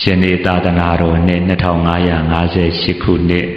ရှင်နေသာသနာတော်နှစ်2558ခုနှစ်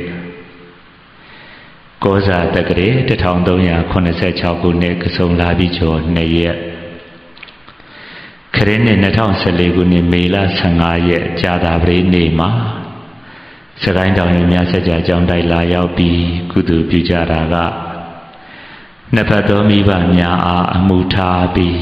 ကောဇာတက္ကရေ1386ခုနှစ်ကဆုံလာပြီကျော်2ရက်ခရစ်နှစ်2014ခုနှစ်မေလ15ရက်ကြာတာပရိနေ့မှာစကိုင်းတောင်ရမြတ်ဆက်ကြအကြောင်းတိုက်လာရောက်ပြီးကုသိုလ်ပြုကြတာကနှစ်ဖက်သောမိဘများအားအမှုထားပြီး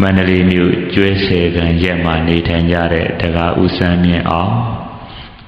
မန္တလေးမြို့ကျွဲဆယ်ကံရက်မှာနေထိုင်ကြတဲ့တက္ကဦးစန်းမြင့်အောင်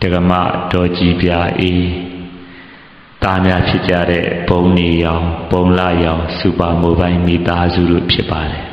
တက္ကမတော်ကြီးပြအေးတာများဖြစ်ကြတဲ့ဘုံနေရောင်ပုံလာရောင်စူပါမိုဘိုင်းမိသားစုတို့ဖြစ်ပါတယ်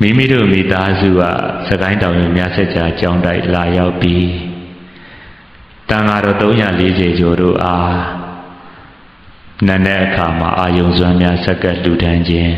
မိမိတို့မိသားစုကစကိုင်းတောင်ရမြဆက်ကြာကြောင်းတိုက်လာရောက်ပြီးတန်ဃာတော်340ကျော်တို့အားနန်းတဲ့အခါမှာအာယုံစွမ်းများဆက်ကပ်လှူဒန်းခြင်း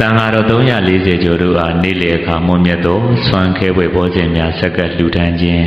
တန်ဃာတော်340ကျော်တို့အားနေ့လေအခါမွန်မြတ်သောဆွမ်းခဲပွဲပေါ်ခြင်းများဆက်ကပ်လှူဒန်းခြင်း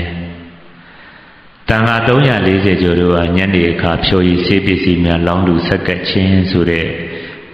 တန်ဃာ340ကျော်တို့အားညနေအခါဖြိုရည်ဆေးပစ္စည်းများလောင်းလူဆက်ကပ်ခြင်းဆိုတဲ့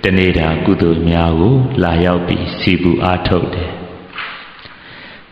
တနေ့တာကုသိုလ်များကို လာရောက်ပြီးစီပူအားထုတ်တယ်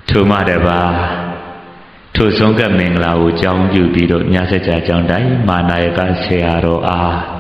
ထိုမှတပါထိုဆုံးကမင်္ဂလာကိုကြောင်းပြုပြီးတော့ညစကြကြောင်းတိုင်းမာနာယကဆရာတော်အား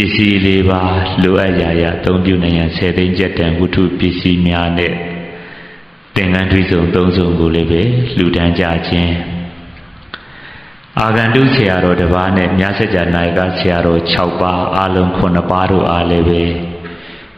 ပစ္စည်းလေးပါလိုအပ်ရာရာအသုံးပြုနိုင်ရန်ဆယ်သိန်းကျက်တန်ဝတ္ထုပစ္စည်းများနဲ့သင်္ကန်းတွေးစုံသုံးစုံကိုလည်းပဲလှူဒန်းကြခြင်းအာဂန္တုဆရာတော်တစ်ပါးနဲ့မြတ်စကြာနာယကဆရာတော်6ပါးအလုံး9ပါးတို့အားလည်းပဲ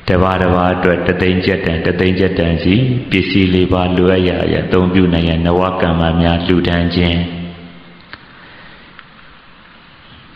တပါးတပါးအတွက်တသိန်းကျက်တန်တသိန်းကျက်တန်စီပစ္စည်းလေးပါလိုအပ်ရာရအသုံးပြုနိုင်ရန်နဝကမ္မများလှူဒန်းခြင်း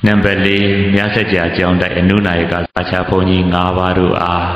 နံပါတ်၄မြတ်စကြာကျောင်းတိုက်အနုနာယကစာချဘုန်းကြီး၅ပါးတို့အား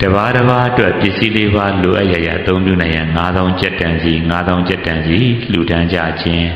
တပါးတပါးအတွက်ပစ္စည်းလေးပါလိုအပ်ရာရအသုံးပြုနိုင်ရန်9000ကျက်တန်စီ9000ကျက်တန်စီလှူဒန်းကြခြင်း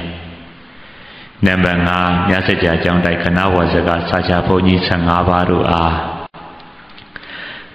နံပါတ်5မြတ်စကြာကျောင်းတိုက်ခဏဝဇကစာချဘုန်းကြီး15ပါးတို့အား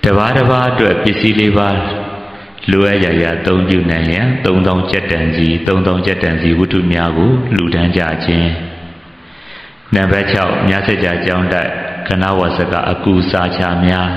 တပါးတပါးအတွက်ပစ္စည်းလေးပါလိုအပ်ရာရာသုံးပြုနိုင်ရန်3000ကျက်တန်စီ3000ကျက်တန်စီဝတ္ထုများကိုလှူဒန်းကြခြင်း နံပါတ်6မြတ်စကြာကျောင်းတိုက်ခဏဝဇကအကူစာချများ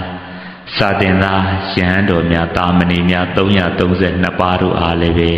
စာတင်သားရဟန်းတော်များတာမဏေများ332ပါးတို့အားလည်းပဲ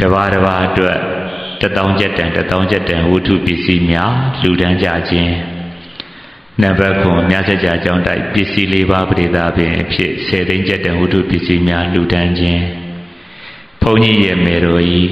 တပါးတပါးအတွက်တထောင်ကျက်တန်တထောင်ကျက်တန်ဝတ္ထုပစ္စည်းများလှူဒန်းကြခြင်းနံပါတ်9မြတ်စကြာကျောင်းတိုက်ပစ္စည်းလေးပါးပရိသပင်အဖြစ်ဆယ်သိန်းကျက်တန်ဝတ္ထုပစ္စည်းများလှူဒန်းခြင်းဘုန်းကြီးရဲ့မေတော်ကြီး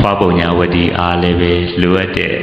ဖွားပုံညာဝတီအားလည်းပဲလိုအပ်တဲ့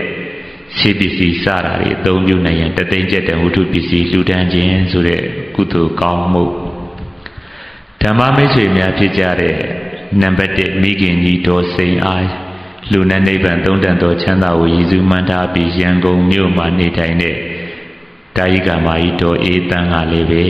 စီပစ္စည်းစတာတွေအသုံးပြုနိုင်ရန်တသိန်းကျက်တန်ဝတ္ထုပစ္စည်းလှူဒန်းခြင်းဆိုတဲ့ကုသိုလ်ကောင်းမှုဓမ္မမိတ်ဆွေများဖြစ်ကြတဲ့နံပါတ်1မိခင်ကြီးတော်စိန်အားလူနဲ့နိဗ္ဗာန်သုံးတန်သောချမ်းသာကိုရည်စူးမှန်းထားပြီးရန်ကုန်မြို့မှာနေထိုင်တဲ့တာယိကမာကြီးတော်အေးတန်းကလည်းပဲ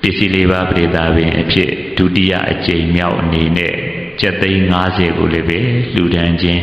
ပစ္စည်းလေးပါးပရိသပင်အဖြစ်ဒုတိယအကြိမ်မြောက်အနေနဲ့ကျက်သိန်း90ကိုလည်းပဲလှူဒန်းခြင်း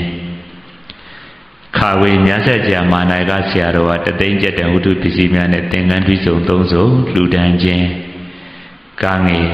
ခါဝေမြတ်ဆက်ကြာမာနိုင်ကဆရာတော်ကတသိန်းကျက်တန်ဝတ္ထုပစ္စည်းများနဲ့သင်္ကန်းတွိစုံသုံးစုံလှူဒန်းခြင်းကာငယ်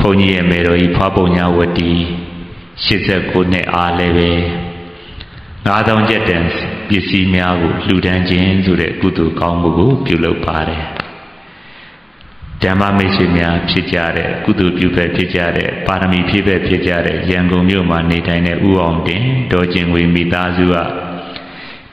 ဘုန်းကြီးရဲ့မေတော်ကြီးဖွားပုံညာဝတီ89နှစ်အားလည်းပဲ9000ကျက်တန်ပစ္စည်းများကိုလှူဒန်းခြင်းဆိုတဲ့ကုသိုလ်ကောင်းမှုကိုပြုလုပ်ပါတယ် ဓမ္မမိတ်ဆွေများဖြစ်ကြတဲ့ကုသိုလ်ပြုဖက်ဖြစ်ကြတဲ့ပါရမီဖြည့်ဖက်ဖြစ်ကြတဲ့ရန်ကုန်မြို့မှာနေထိုင်တဲ့ဥအောင်တင်ဒေါ်ကျင်ဝေမိသားစုက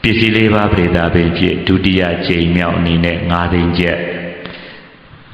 ပစ္စည်းလေးပါးပြည်သားပင်ဖြစ်ဒုတိယကြိမ်မြောက်အနေနဲ့၅သိန်းကျက်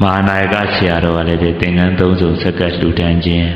မဟာနာယကဆရာတော်ကလည်းသင်္ကန်းသုံးစုံဆက်ကပ်လှူဒန်းခြင်း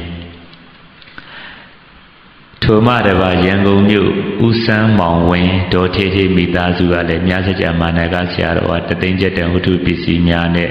ထိုမှတပါရန်ကုန်မြို့ဦးစန်းမောင်ဝင်းဒေါ်ထေထေမိသားစုကလည်းမြတ်စကြာမာနကဆရာတော်ကတသိန်းကျက်တန်ဝတ္ထုပစ္စည်းများနဲ့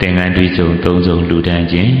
သင်္ကန်းတွိစုံသုံးစုံလူတန်းခြင်း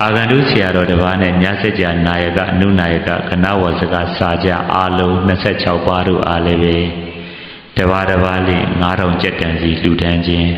အာဂန္တုဆရာတော်တစ်ပါးနဲ့မြတ်စကြာနာယကအနုနာယကကနဝစကစာကြအာလုံး26ပါးတို့အားလည်းပဲတပါးတပါးလေး9000ကျက်တန်စီလူတန်းခြင်း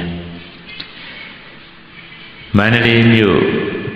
မန္တလေးမြို့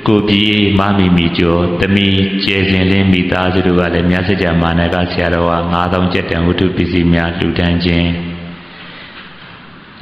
ကိုပြည်မမီမီကျော်တမီကျဲစင်လင်းမိသားစုတို့ကလည်းမြတ်စကြာမာနကဆရာတော်က9000ကျက်တန်ဝတ္ထုပစ္စည်းများလှူဒန်းခြင်း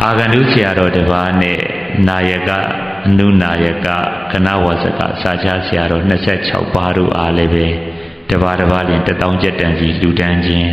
အာဂန္တုဆရာတော်တစ်ပါးနဲ့ နာယကအနုနာယကကနဝဆကစာချဆရာတော်26ပါးတို့အားလည်းပဲတပါးတပါးလင်1000ကျက်တန်စီလှူဒန်းခြင်း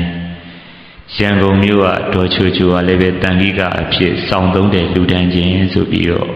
ရန်ကုန်မြို့ကဒေါ်ချိုချိုကလည်းပဲတန်ကြီးကအဖြစ်စောင့်သုံးတယ်လှူဒန်းခြင်းဆိုပြီးတော့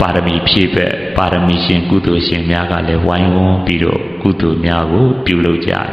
ပါရမီဖြည့်ဘက်ပါရမီရှင်ကုသိုလ်ရှင်များကလည်းဝိုင်းဝန်းပြီးတော့ကုသိုလ်များကိုပြုလုပ်ကြတယ်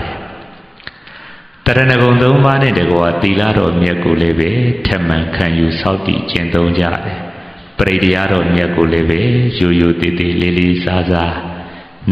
တရဏဂုံသုံးပါးနဲ့တကောသီလတော်မြတ်ကိုလည်းပဲထက်မှန်ခံယူစောင့်တည်ကျင့်သုံးကြတယ် ပရိတရားတော်မြတ်ကိုလည်းပဲရိုးရိုးသေးသေးလေးလေးစားစား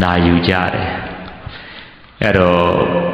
နာယူကြတယ်အဲ့တော့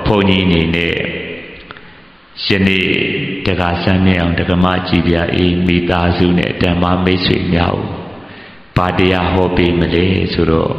ဘုန်းကြီးအနေနဲ့ယနေ့တက္ကဆန်းနေအောင်တက္ကမကြည်ပြအေးမိသားစုနဲ့ဓမ္မမိတ်ဆွေများကိုဘာတရားဟောပေးမလဲဆိုတော့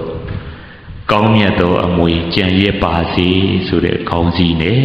ကောင်းမြတ်သောအမွေကြံရစ်ပါစေဆိုတဲ့ခေါင်းစည်းနဲ့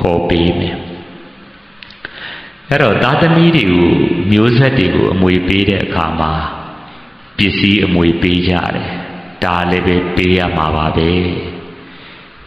ဟောပေးမယ် အဲ့တော့သာသမီတွေကိုမျိုးဆက်တွေကိုအမွေပေးတဲ့အခါမှာပစ္စည်းအမွေပေးကြတယ်ဒါလည်းပဲပေးရမှာပါပဲ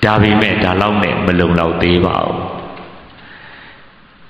ဒါပေမဲ့ဒါလောက်နဲ့မလုံလောက်သေးပါဘူး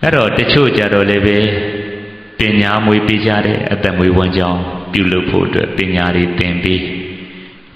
အဲ့တော့တချို့ကြတော့လည်းပဲပညာမွေပေးကြတဲ့အသက်မွေဝမ်းကြောင်းပြုလုပ်ဖို့အတွက်ပညာတွေသင်ပေး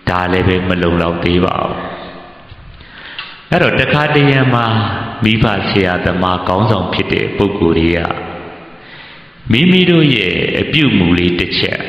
ဒါလည်းပဲမလုံလောက်သေးပါဘူး အဲ့တော့တခါတရံမှာမိဘဆရာသမားကောင်းဆောင်ဖြစ်တဲ့ပုဂ္ဂိုလ်တွေကမိမိတို့ရဲ့အပြုမူလေးတစ်ချက်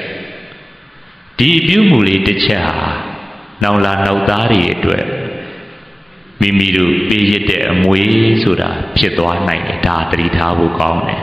ဒီအပြုမူလေးတစ်ချက်ဟာနောင်လာနောက်သားတွေအတွက်မိမိတို့ပေးရတဲ့အမွေဆိုတာဖြစ်သွားနိုင်တယ်ဒါတတိထားဖို့ကောင်းတယ်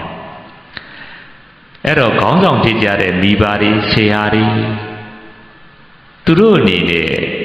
အဲ့တော့ခေါင်းဆောင်ဖြစ်ကြတဲ့မိဘတွေဆရာတွေသူတို့အနေနဲ့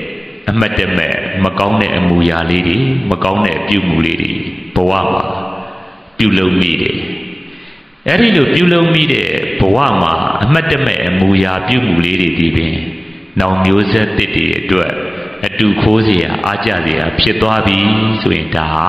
အမတ်တမဲ့မကောင်းတဲ့အမူအရာလေးတွေမကောင်းတဲ့အပြုမူလေးတွေဘဝမှာပြုလုပ်မိတယ်အဲ့ဒီလိုပြုလုပ်မိတဲ့ဘဝမှာအမတ်တမဲ့အမူအရာပြုမူလေးတွေဒီပင်နောင်မျိုးဆက်တစ်တွေအတွက်အတူခိုးเสียအားကြเสียဖြစ်သွားပြီဆိုရင်ဒါဟာ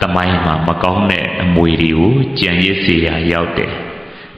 တမိုင်းမှာမကောင်းတဲ့အမွေတွေကိုကြံရစ်เสียရောက်တယ်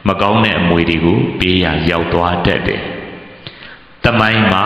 မကောင်းတဲ့အမွေတွေကိုပေးရရောက်သွားတတ်တယ် တမိုင်းမှာ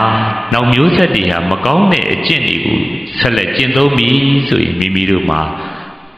နောက်မျိုးဆက်တွေဟာမကောင်းတဲ့အကျင့်တွေကိုဆက်လက်ကျင့်သုံးပြီဆိုရင်မိမိတို့မှာ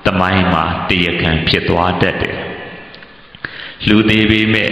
တမိုင်းမှာတရားခံဖြစ်သွားတတ်တယ်လူသေးပေမဲ့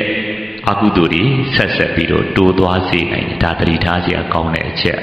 အကုသိုလ်တွေဆက်ဆက်ပြီးတော့တိုးသွားစေနိုင်တယ်ဒါတတိထားစရာကောင်းတဲ့အချက်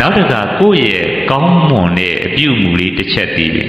နောက်တကကိုယ့်ရဲ့ကောင်းမွန်တဲ့အပြုအမူလေးတစ်ချက်တည်ပြီ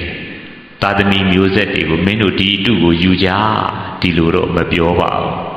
သာသမီမျိုးဆက်တွေကိုမင်းတို့ဒီအတုကိုယူကြဒီလိုတော့မပြောပါဘူး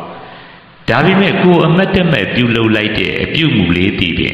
ဒါပေမဲ့ကိုယ်အမတ်တမဲ့ပြုလုပ်လိုက်တဲ့အပြုအမူလေးတည်ပြီ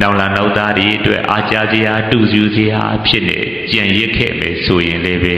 နောက်လာနောက်သားတွေအတွက်အာကြစရာတူစုစရာဖြစ်နေကြံရစ်ခဲ့မယ်ဆိုရင်လည်းပဲ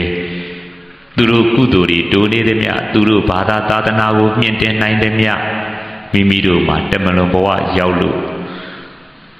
သူတို့ကုသိုလ်တွေတိုးနေသည်မြသူတို့ဘာသာသာသနာကိုမြင့်တင်နိုင်သည်မြမိမိတို့မှာတမလွန်ဘဝရောက်လို့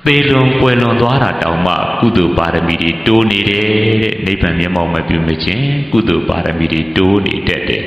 သေလွန်ပွယ်လွန်သွားတာတောင်မှကုသိုလ်ပါရမီတွေတိုးနေတယ်တဲ့နိဗ္ဗာန်မျက်မှောက်မပြုမခြင်းကုသိုလ်ပါရမီတွေတိုးနေတတ်တယ်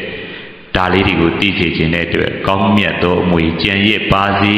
ဒါလေးတွေကိုသိစေခြင်းတဲ့အတွက်ကောင်းမြတ်သောအမွေကြံရစ်ပါစေ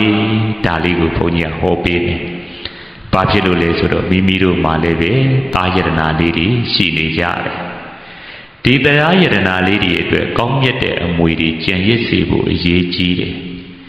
ဒါလေးကိုဘုန်းကြီးကဟောပေးတယ်။ဘာဖြစ်လို့လဲဆိုတော့မိမိတို့မှလည်းပဲတာယတနာလေးတွေရှိနေကြတယ်။ဒီတရားယတနာလေးတွေအတွက်ကောင်းမြတ်တဲ့အမွေတွေကြံရစ်စေဖို့အရေးကြီးတယ်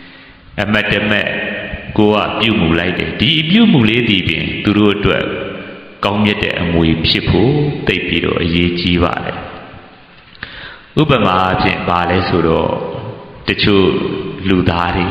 ။အမတ်တမဲ့ကိုကပြုမှုလိုက်တယ်ဒီအပြုမှုလေးဒီပင်သူတို့အတွက်ကောင်းမြတ်တဲ့အမွေဖြစ်ဖို့သိပြီးတော့အရေးကြီးပါတယ် ဥပမာအဖြစ်ပါလဲဆိုတော့တချို့လူသားတွေ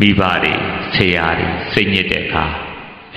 မိဘတွေဆရာတွေစိတ်ညစ်တဲ့အခါ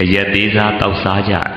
အရက်သေးစားတောက်စားကြတယ်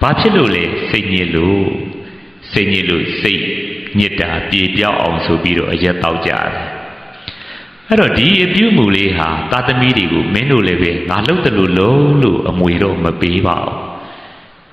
ဘာဖြစ်လို့လဲစိတ်ညစ်လို့စိတ်ညစ်လို့စိတ်ညစ်တာပြေပြောက်အောင်ဆိုပြီးတော့အရက်တောက်ကြတယ်အဲ့တော့ဒီအပြုမှုလေးဟာသာသမီတွေကိုမင်းတို့လည်းပဲငါလှုပ်တယ်လို့လုံးလို့အမွေတော့မပေးပါဘူး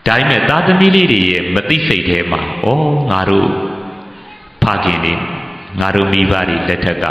ဒါပေမဲ့သာသမီလေးတွေရဲ့မသိစိတ်ထဲမှာဩငါတို့ဖ ခင်တွေငါတို့မိဘတွေလက်ထက်က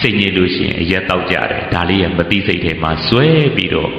စိတ်ညစ်လို့ရှိရင်အရက်တောက်ကြတယ်ဒါလေးရဲ့မသိစိတ်ထဲမှာစွဲပြီးတော့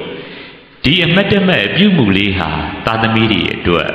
ဒီအမတ်တမဲ့အပြုမှုလေးဟာသာသမီတွေအတွက်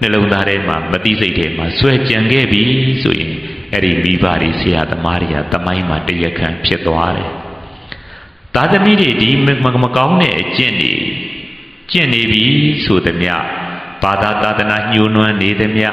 နှလုံးသားထဲမှာမသိစိတ်ထဲမှာစွဲကြံခဲ့ပြီဆိုရင်အဲ့ဒီမိဘတွေဆရာသမားတွေကတမိုင်းမှာတရခံဖြစ်သွားတယ်။သာသမီတွေဒီမကောင်းတဲ့အကျင့်တွေကျင့်နေပြီဆိုသည်မြဘာသာသာသနာညှိုးနွမ်းနေသည်မြ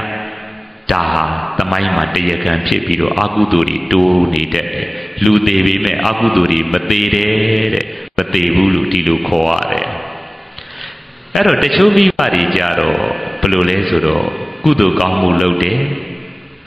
ဒါဟာတမိုင်းမှာတရခံဖြစ်ပြီးတော့အာကုသိုလ်တွေတိုးနေတတ်တယ်။လူသေးပေမဲ့အာကုသိုလ်တွေမသေးတယ်တဲ့မသေးဘူးလို့ဒီလိုခေါ်ရတယ်။အဲ့တော့တချို့မိဘတွေကြတော့ဘယ်လိုလဲဆိုတော့ကုသိုလ်ကောင်းမှုလုပ်တယ်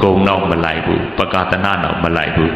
ဂုံတော့မလိုက်ဘူးပကာသနာတော့မလိုက်ဘူး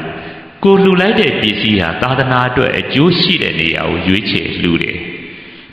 ကိုလှူလိုက်တဲ့ပစ္စည်းဟာသာသနာအတွက်အကျိုးရှိတဲ့နေရာကိုရွေးချယ်လှူတယ်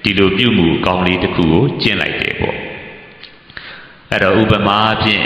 ဒီလိုပြုမှုကောင်းလေးတစ်ခုကိုကျင့်လိုက်တယ်ပေါ့အဲ့တော့ဥပမာအဖြစ်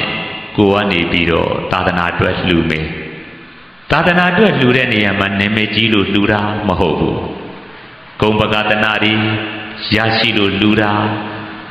ကိုကနေပြီးတော့သာသနာအတွက်လှူမယ်သာသနာအတွက်လှူတဲ့နေရာမှာနာမည်ကြီးလို့လှူတာမဟုတ်ဘူးဂုံပကတနာတွေရရှိလို့လှူတာ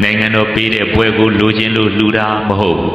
နိုင်ငံတော်ပေးတဲ့ဘွဲကိုလိုချင်လို့လှူတာမဟုတ်ဘူး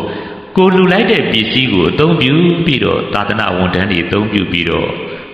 ကိုလှူလိုက်တဲ့ပစ္စည်းကိုအသုံးပြုပြီးတော့သာသနာဝန်ထမ်းတွေအသုံးပြုပြီးတော့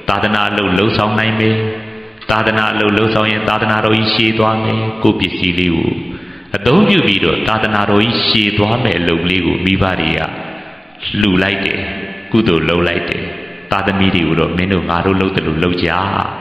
သာသနာအလုပ်လှုပ်ဆောင်နိုင်မယ်သာသနာအလုပ်လှုပ်ဆောင်ရင်သာသနာတော်ကြီးရှည်သွားမယ်ကိုပစ္စည်းလေးကို အသုံးပြုပြီးတော့သာသနာတော်ကြီးရှည်သွားမယ်အလုပ်လေးကိုမိဘတွေကလှူလိုက်တယ်ကုသိုလ်လုပ်လိုက်တယ်သာသမီတွေကိုတော့မင်းတို့ငါတို့လုပ်တယ်လို့လုပ်ကြ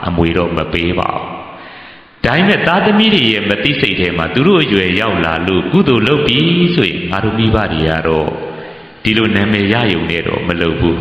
အမွေတော့မပေးပါဘူးဒါပေမဲ့သာသမီတွေရဲ့မသိစိတ်ထဲမှာသူတို့အရွယ်ရောက်လာလို့ကုသိုလ်လုပ်ပြီဆိုရင်ငါတို့မိဘတွေကတော့ဒီလိုနာမည်ရယုံနေတော့မလုပ်ဘူး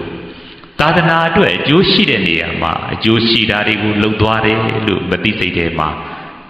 သာသနာအတွက်အကျိုးရှိတဲ့နေရာမှာအကျိုးရှိတာတွေကိုလှုပ်သွားတယ်လို့မသိစိတ်ထဲမှာ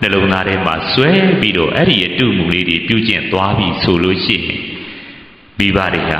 နှလုံးသားထဲမှာဆွဲပြီးတော့အဲ့ဒီအတုမှုလေးတွေပြုကျင့်သွားပြီဆိုလို့ရှိရင်မိဘတွေဟာ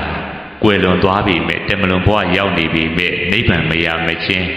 ကွယ်လွန်သွားပြီမဲ့တမလွန်ဘဝရောက်နေပြီမဲ့နိဗ္ဗာန်မရမချင်း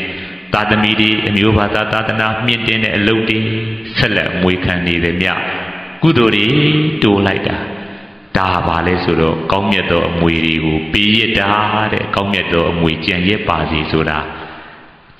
သာသမီတွေအမျိုးဘာသာသာသနာမြင့်တင်တဲ့အလုပ်တွေဆက်လက်မွေးခံနေတယ်မြကုသိုလ်တွေတိုးလိုက်တာဒါပါလဲဆိုတော့ကောင်းမြတ်သောအမွေတွေကိုပေးရတာတဲ့ကောင်းမြတ်သောအမွေကြံရက်ပါစီဆိုတာ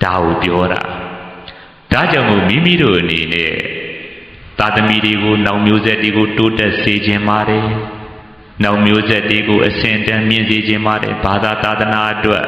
ဒါကိုပြောတာဒါကြောင့်မို့မိမိတို့အနေနဲ့ သာသမီတွေကိုနောင်မျိုးဆက်တွေကိုတိုးတက်စေခြင်းပါတယ်နောက်မျိုးဆက်တွေကိုအစဉ်တန်းမြင့်စေခြင်းပါတယ်ဘာသာသာသနာအတွက်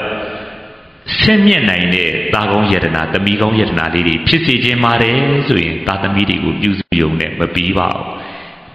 ဆင့်မြင့်နိုင်တဲ့သာကောင်းယတနာသမီးကောင်းယတနာလေးတွေဖြစ်စေခြင်းပါတယ်ဆိုရင်သာသမီတွေကိုပြုစုရုံနဲ့မပြီးပါဘူး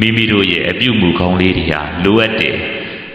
မိမိတို့ရဲ့အပြုမှုကောင်းလေးတွေဟာလိုအပ်တယ်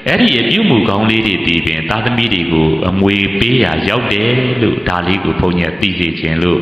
အဲ့ဒီအပြုမှုကောင်းလေးတွေတည်ပင်သာသမီတွေကိုအမွေပေးရာရောက်တယ်လို့ဒါလေးကိုဘုန်းကြီးသိစေခြင်းလို့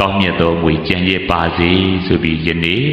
ကောင်းမြတ်သောအမွေကြံရပါစေဆိုပြီးယနေ့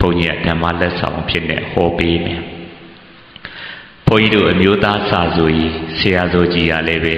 ဘုန်းကြီးကဓမ္မလက်ဆောင်ဖြစ်နေဟောပေးမယ်ဘုန်းကြီးတို့အမျိုးသားစာဆိုကြီးဆရာဆိုကြီးရလည်းပဲ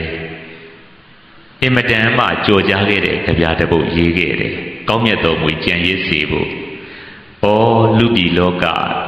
အင်မတန်မှကြော်ကြားခဲ့တဲ့ကြပြတစ်ပုဒ်ရေးခဲ့တယ်။ကောင်းမြတ်တော်မူကြံရစ်စေဖို့။ဩလူပြည်လောက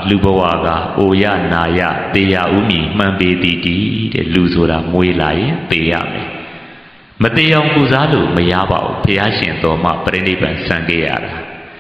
လူဘဝကအိုရနာရတေရဥမီမှန်ပေသည်တည်တဲ့လူဆိုတာမွေးလာရင်တေရမယ်။ မတေအောင်ပူစားလို့မရပါဘူး။ဘုရားရှင်တော်မှပြိဋိဘံဆံခဲ့ရတာ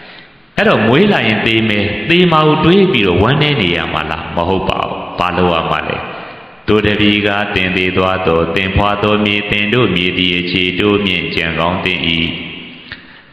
။အဲ့တော့မွေးလာရင်တေးမယ်။တေးမအောင်တွေးပြီးတော့ဝမ်းနေနေရမှာလားမဟုတ်ပါဘူး။ဘာလို့ရမှာလဲ။တို့တပီကတင်သေးသွားသောတင်ဖွာသောမြေတင်တို့မြေဒီအခြေတို့မြင့်ကြံကောင်းတင်၏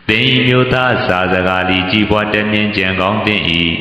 တင်ဤမျိုးသားစာစကားလီကြည်ပွားတမြင့်ကြံကောင်းတင်၏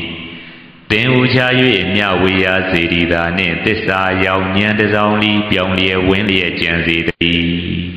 တင်ဦးချ၍မြဝေယစေရီသာနှင့်တစ္ဆာရောက်ညံတစောင်းလီပြောင်းလျက်ဝင်းလျက်ကြံစေသည်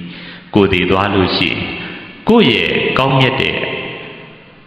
ကိုတည်သွားလို့ရှိကိုရဲ့ကောင်းမြတ်တဲ့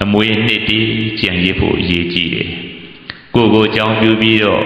အမွေနှစ်တည်းကြံရစ်ဖို့အရေးကြီးတယ်ကိုကိုကြောင်းပြပြီးတော့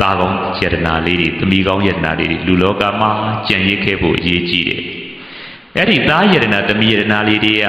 သားကောင်းယတနာလေးတွေသမီးကောင်းယတနာလေးတွေလူလောကမှာကြံရစ်ခဲ့ဖို့အရေးကြီးတယ်။အဲ့ဒီသားယတနာသမီးယတနာလေးတွေက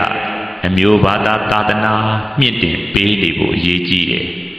အမျိုးဘာသာသာသနာမြင့်တင်ပေးနေဖို့အရေးကြီးတယ်။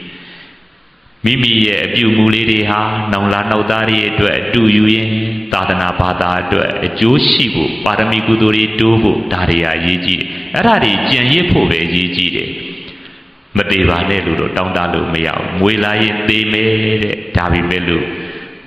မိမိရဲ့အပြုမူလေးတွေဟာနောင်လာနောက်သားတွေအတွက်အတူယူရင်သာသနာဘာသာအတွက်အကျိုးရှိဖို့ပါရမီကုသိုလ်တွေတိုးဖို့ဒါတွေအရေးကြီးတယ်။အဲ့ဒါတွေကြံရစ်ဖို့ပဲအရေးကြီးတယ်။မသေးပါနဲ့လို့တော့တောင်းတလို့မရဘူးမွေလာရင်သေမယ်တဲ့ဒါပေမဲ့လို့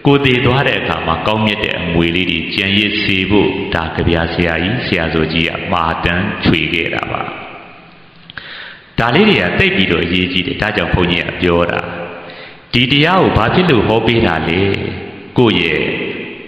ကိုသေးသွားတဲ့အခါမှာကောင်းမြတ်တဲ့အမွေလေးတွေကြံရစ်စေဖို့ဒါကြပြဆရာကြီးဆရာဆိုကြီးကမာတန်းချွေခဲ့တာပါဒါလေးတွေကတိတ်ပြီးတော့အရေးကြီးတယ်ဒါကြောင့်ဘုန်းကြီးကပြောတာ ဒီတရားကိုဘာဖြစ်လို့ဟောပေးတာလဲကိုယ့်ရဲ့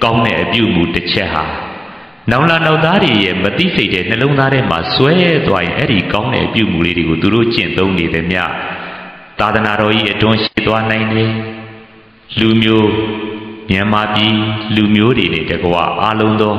ကောင်းတဲ့အပြုမူတစ်ချက်ဟာနောင်လာနောက်သားတွေရဲ့မသိစိတ်တဲ့နှလုံးသားထဲမှာဆွဲသွားရင်အဲ့ဒီကောင်းတဲ့အပြုမှုလေးတွေကိုသူတို့ကျင့်သုံးနေတယ်မြသာသနာတော်ကြီးအတွန်းရှိသွားနိုင်တယ်လူမျိုးမြန်မာပြည်လူမျိုးတွေနဲ့တကွာအားလုံးသော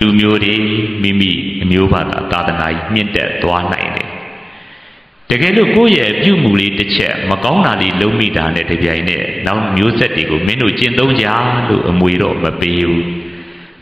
လူမျိုးတွေမိမိအမျိုးဘာသာသာသနာကြီးမြင့်တက်သွားနိုင်တယ် တကယ်လို့ကိုယ့်ရဲ့အပြုမှုလေးတစ်ချက်မကောင်းတာလေးလုံးမိတာနဲ့တပြိုင်နက်နောက်မျိုးဆက်တွေကိုမင်းတို့ကျင့်သုံးကြလို့အမွေတော့မပေးဘူး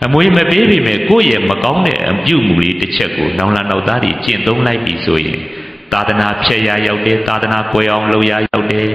အမွေမပေးပေမဲ့ကိုယ့်ရဲ့မကောင်းတဲ့အပြုမှုလေးတစ်ချက်ကိုနောင်လာနောက်သားတွေကျင့်သုံးလိုက်ပြီဆိုရင်သာသနာဖြည့်ရရောက်တယ်သာသနာကွယ်အောင်လုပ်ရရောက်တယ်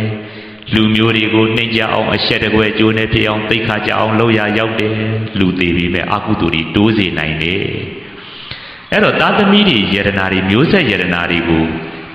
လူမျိုးတွေကိုနှိမ်ကြအောင်အဆက်တကွယ်ကြိုးနေဖြစ်အောင်သိခါကြအောင်လုပ်ရရောက်တယ်လူသေးပြီမဲ့အကုသိုလ်တွေတိုးစေနိုင်တယ်အဲ့တော့သာသမီတွေယရနာတွေမျိုးဆက်ယရနာတွေကို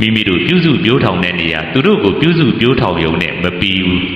မိမိတို့ပြုစုပြောထောင်တဲ့နေရာသူတို့ကိုပြုစုပြောထောင်ရုံနဲ့မပြီးဘူး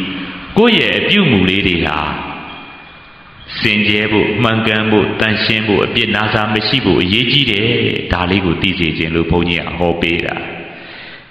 ကိုယ့်ရဲ့အပြုမှုလေးတွေဟာစင်ကြဲဖို့မှန်ကန်ဖို့တန်ရှင်းဖို့အပြစ်နာစာမရှိဖို့အရေးကြီးတယ်ဒါလေးကိုသိစေခြင်းလို့ဘုန်းကြီးကဟောပေးတာ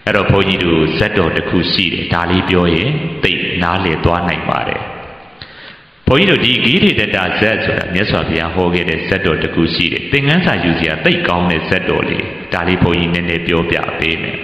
အဲ့တော့ဘုန်းကြီးတို့ဇက်တော်တစ်ခုရှိတယ်ဒါလေးပြောရင်သိနားလည်သွားနိုင်ပါတယ် ဘုန်းကြီးတို့ဒီဂိရိတတဇက်ဆိုတာမြတ်စွာဘုရားဟောခဲ့တဲ့ဇက်တော်တစ်ခုရှိတယ်သင်္ကန်းစာယူစရာတိတ်ကောင်းတဲ့ဇက်တော်လေးဒါလေးဘုန်းကြီးနည်းနည်းပြောပြပေးမယ်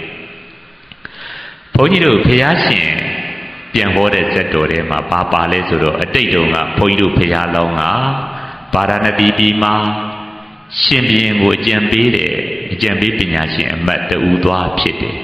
ဘုန်းကြီးတို့ဘုရားရှင်ပြန်ဟောတဲ့ဇက်တော်ထဲမှာပါပါလဲဆိုတော့အတိတ်တုန်းကဘုန်းကြီးတို့ဘုရားလောင်းကပါရဏတိပြည်မှာရှင်ဘုရင်ကိုအကြံပေးတယ်အကြံပေးပညာရှင်အမတ်တူသွားဖြစ်တယ်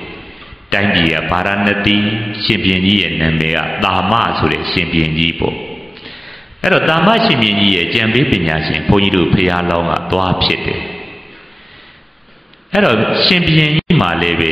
တိုင်းပြည်ကပါရဏတိရှင်ဘုရင်ကြီးရဲ့နာမည်ကတာမဆိုတဲ့ရှင်ဘုရင်ကြီးပေါ့ အဲ့တော့တာမရှင်ဘုရင်ကြီးရဲ့အကြံပေးပညာရှင်ဘုန်းကြီးတို့ဘုရားလောင်းကသွားဖြစ်တယ်အဲ့တော့ရှင်ဘုရင်ကြီးမှာလည်းပဲ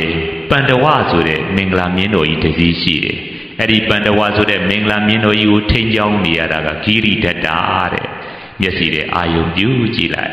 ပန္တဝဆိုတဲ့မင်္ဂလာမြင်းတော်ကြီးတစည်းရှိတယ်အဲ့ဒီပန္တဝဆိုတဲ့မင်္ဂလာမြင်းတော်ကြီးကိုထိန်းကျောင်းနေရတာကဂိရိဒတ္တာတဲ့မျက်စိတဲ့အာယုံပြုကြည့်လိုက်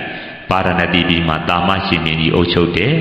ပါရဏတိပြည်မှာတာမရှင်မြင်းကြီးအုပ်ချုပ်တယ်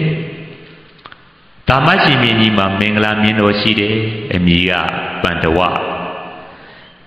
တာမရှင်မြင်းကြီးမှာမင်္ဂလာမြင်းတော်ရှိတယ်အမည်ကပန္တဝ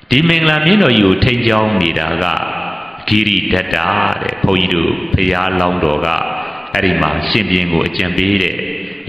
ဒီမင်္ဂလာမြင်းတော်ကြီးကိုထိန်းကျောင်းနေတာကဂိရိဒတ္တာတဲ့ဘုန်းကြီးတို့ဖရာလောင်းတော်ကအဲ့ဒီမှာရှင်ပြင်းကိုအကြံပေးတဲ့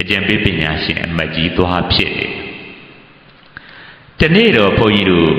အကြံပေးပညာရှင်အမတ်ကြီးသွားဖြစ်တယ်။ဒီနေ့တော့ဘုန်းကြီးတို့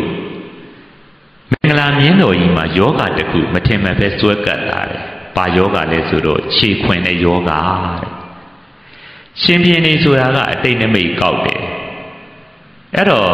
မင်္ဂလာမြင်းတော်ကြီးမှာယောဂတခုမထင်မှပဲစွဲကပ်လာတယ်။ဘာယောဂလဲဆိုတော့ခြေခွင်တဲ့ယောဂတဲ့။ရှင်ပြင်းနေဆိုတာကအတိတ်နမိတ်ကောက်တယ်။အဲ့တော့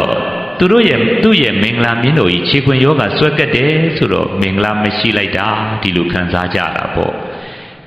သူတို့ရဲ့သူ့ရဲ့မင်္ဂလာမြင်းတော်ကြီးခြေခွင်ယောဂဆွဲကပ်တယ်ဆိုတော့မင်္ဂလာမရှိလိုက်တာဒီလိုခံစားကြတာပေါ့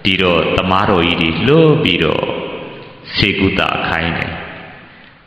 ဒီတော့တမားတော်ကြီးတွေလှုပ်ပြီးတော့စေကုသခိုင်းတယ်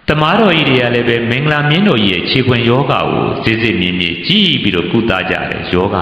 တမားတော်ကြီးတွေကလည်းပဲမင်္ဂလာမြင်းတော်ကြီးရဲ့ခြေခွင်ယောဂကိုစစ်စစ်မြင်မြင်ကြည့်ပြီးတော့ကုသကြတယ်ယောဂ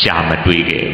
ရှာမတွေ့ခဲ့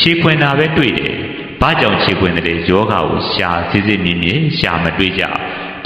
ခြေခွင်တာပဲတွေ့တယ်ဘာကြောင့်ခြေခွင်တယ်ယောဂကိုရှာစစ်စစ်မြင်မြင်ရှာမတွေ့ကြ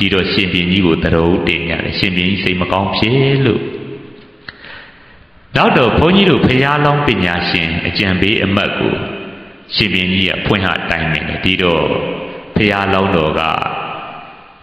ဒီတော့ရှင်ပြင်းကြီးကိုတရုပ်တင်ရတယ်ရှင်ပြင်းကြီးစိတ်မကောင်းဖြစ်လို့နောက်တော့ဘုန်းကြီးတို့ဖရာလောင်းပညာရှင်အကြံပေးအမတ်ကိုရှင်ပြင်းကြီးကဖွင့်ဟတိုင်နေတယ်ဒီတော့ဖရာလောင်းတော်က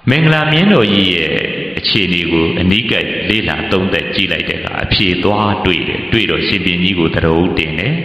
မင်္ဂလာမြင်းတော်ကြီးရဲ့အခြေအနေကိုအနိကလေးလာသုံးသက်ကြည့်လိုက်တဲ့အခါအဖြေသွားတွေ့တယ်တွေ့တော့ရှင်ပြင်းကြီးကိုတရုပ်တင်တယ်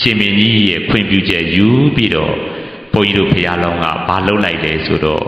ရှင်ပြင်းကြီးရဲ့ဖွင့်ပြချက်ယူပြီးတော့ဘုန်းကြီးတို့ဖရာလောင်းကဘာလုပ်လိုက်လဲဆိုတော့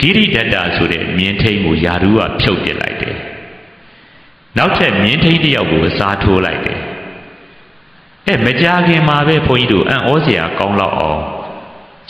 ဂိရိဒတ္တဆိုတဲ့မြင်းထိန်ကိုယာရုကဖြုတ်ပစ်လိုက်တယ်နောက်ထပ်မြင်းထိန်တစ်ယောက်ကိုအစားထိုးလိုက်တယ်အဲမကြခင်မှာပဲဘုန်းကြီးတို့အံ့ဩစရာကောင်းတော့အောင်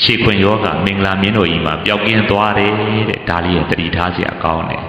ခြေခွင်ယောဂမင်္ဂလာမြင်းတော်ကြီးမှာပျောက်ကင်းသွားတယ်တဲ့ဒါလေးရတတိထားစရာကောင်းတယ်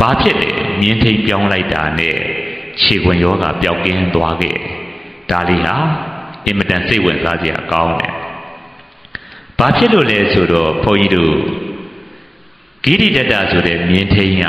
ဘာဖြစ်လဲမြင်းထိန်ပြောင်းလိုက်တာနဲ့ခြေခွင်ယောဂပျောက်ကင်းသွားခဲ့ဒါလေးဟာအင်မတန်စိတ်ဝင်စားစရာကောင်းတယ်ဘာဖြစ်လို့လဲဆိုတော့ဘုန်းကြီးတို့ ဂိရိတတဆိုတဲ့မြင်းထိန်က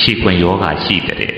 ခြေခွင်ယောဂရှိတဲ့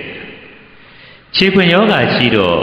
ခြေခွင်ယောဂရှိတော့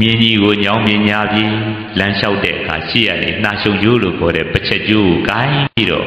မြင်းကြီးကိုညောင်းမြင်ညာပြီးလမ်းလျှောက်တဲ့အခါရှေ့ကနေနှာရှုံကျိုးလို့ခေါ်တဲ့ပချက်ကျိုးကိုကိုင်းပြီးတော့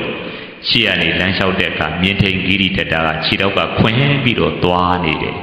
ရှေ့ကနေလမ်းလျှောက်တဲ့အခါမြင်းထိန်ဂိရိတတကခြေတော့ကခွင်းပြီးတော့သွားနေတယ်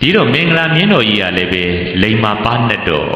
ဒီတော့မင်္ဂလာမြင်းတော်ကြီးကလည်းပဲလိမ္မာပါနဲ့တော့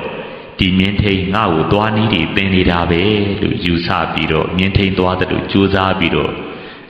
ဒီမြင်းထိန်ငါ့ကိုသွားနည်းတွေသင်နေတာပဲလို့ယူဆပြီးတော့မြင်းထိန်သွားတယ်လို့ကြိုးစားပြီးတော့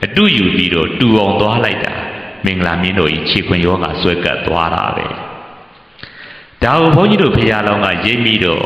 အတူယူပြီးတော့တူအောင်သွားလိုက်တာမင်္ဂလာမြင်းတို့ကြီးခြေခွင်ယောဂဆွဲကပ်သွားတာပဲဒါကိုဘုန်းကြီးတို့ဖရာလောင်းကရိပ်ပြီးတော့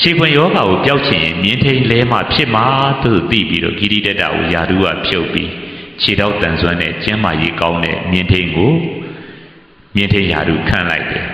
ခြေခွင်ယောဂကိုပျောက်ချင်မြင်းထိန်လဲမှဖြစ်မှာသူသိပြီးတော့ဂိရိတတကိုယာရုကဖြုတ်ပြီးခြေတော့တန်ဆွမ်းတဲ့ကျမ်းမာရေးကောင်းတဲ့မြင်းထိန်ကိုမြင်းထိန်ယာရုခန့်လိုက်တယ်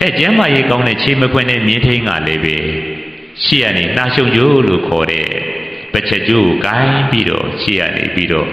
အဲကျမ်းမာရေးကောင်းတဲ့ခြေမခွင်တဲ့မြင်းထိန်ကလည်းပဲရှေ့ကနေနှာရှုံကျိုးလို့ခေါ်တဲ့ ပချက်ကျိုးကိုကိုင်းပြီးတော့ရှေ့ရနေပြီးတော့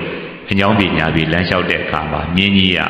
အညောင်းပညာပြီးလမ်းလျှောက်တဲ့အခါမှာမြင်းကြီးက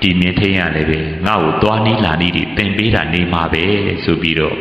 ဒီမြင်းထိန်ရလည်းပဲငါ့ကိုသွားနီးလာနီးတွေတင်ပေးတာနေမှာပဲဆိုပြီးတော့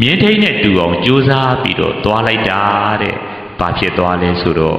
မြင်းထိန်နဲ့တူအောင်ကြိုးစားပြီးတော့သွားလိုက်တာတဲ့ဘာဖြစ်သွားလဲဆိုတော့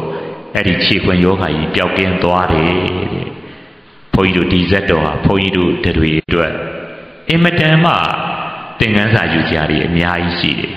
အဲ့ဒီခြေခွင်ယောဂါကြီးပျောက်ကင်းသွားတယ်တဲ့ဘုန်းကြီးတို့ဒီဇက်တော်ဟာဘုန်းကြီးတို့တွေအတွက်အင်မတန်မှသင်ခန်းစာယူကြရအများကြီးရှိတယ်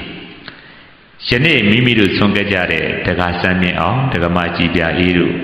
ယနေ့မိမိတို့ဆုံးခဲ့ကြတဲ့တက္ကစမ်းမြင့်အောင်တက္ကမကြီးပြအေးတို့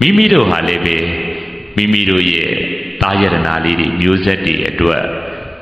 မိမိတို့ဟာလည်းပဲမိမိတို့ရဲ့တာယရနာလေးတွေမျိုးဆက်တွေအတွက်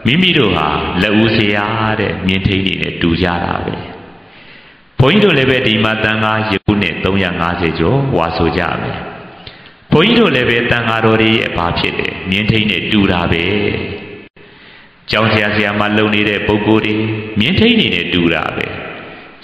မိမိတို့ဟာလက်ဦးစရာတဲ့မြင်းထိန်နေနဲ့တူကြတာပဲဘုန်းကြီးတို့လည်းပဲဒီမှာတန်ခါရုပ်နဲ့350ကျော်ဝါဆိုကြမယ်ဘုန်းကြီးတို့လည်းပဲတန်ခါတော်တွေရဲ့ဘာဖြစ်တယ်မြင်းထိန်နဲ့တူတာပဲကျောင်းဆရာဆရာမလုံနေတဲ့ပုဂ္ဂိုလ်တွေမြင်းထိန်နေနဲ့တူတာပဲ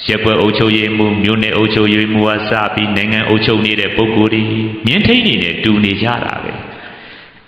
ရက်ွယ်အုပ်ချုပ်ရေးမှုမြို့နယ်အုပ်ချုပ်ရေးမှုကစပြီးနိုင်ငံအုပ်ချုပ်နေတဲ့ပုဂ္ဂိုလ်တွေမြင်းထိန်နေနဲ့တူနေကြတာပဲ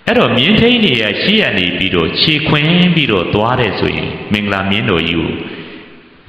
အဲ့တော့မြင်းထိန်နေရရှိရနေပြီးတော့ခြေခွင်းပြီးတော့သွားတယ်ဆိုရင်မင်္ဂလာမြင်းတော်ကြီးကို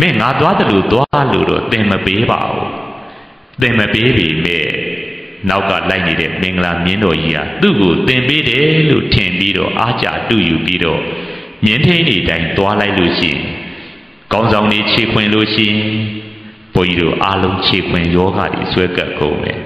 မင်းငါသွားတယ်လို့သွားလို့တော့သင်မပေးပါဘူးသင်မပေးပြီမဲ့နောက်ကလိုက်နေတဲ့မင်္ဂလာမြင်းတော်ကြီးကသူ့ကိုသင်ပေးတယ်လို့ထင်ပြီးတော့အားကြတူယူပြီးတော့မြင်းထိန်နေတိုင်းသွားလိုက်လို့ရှိရင် ကောင်းဆောင်နေခြေခွင်လို့ရှိရင်ဘုန်းကြီးတို့အားလုံးခြေခွင်ယောဂတွေဆွဲကပ်ကုန်တယ်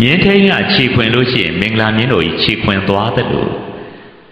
မြင်းထိန်ကခြေခွင်လို့ရှိရင်မင်္ဂလာမြင်းတော်ကြီးခြေခွင်သွားတယ်လို့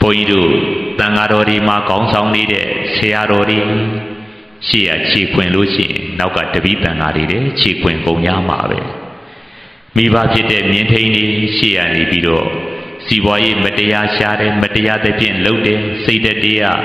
ဘုန်းကြီးတို့တန်ဃာတော်တွေမှာကောင်းဆောင်နေတဲ့ဆရာတော်တွေရှေ့ရခြေခွင်လို့ရှိရင်နောက်ကတပိတန်ဃာတွေလည်းခြေခွင်ကုန်ရမှာပဲမိဘဖြစ်တဲ့မြင်းထိန်တွေရှေ့ရနေပြီးတော့စီပွားရေးမတရားရှားတယ်မတရားတဲ့ဖြင့်လှုပ်တယ်စိတ်တည်း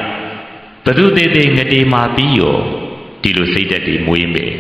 ဘသူသေးသေးငတေမာပြီးရောဒီလိုစိတ်သက်တွေမွေးမယ်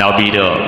နောက်ပြီးတော့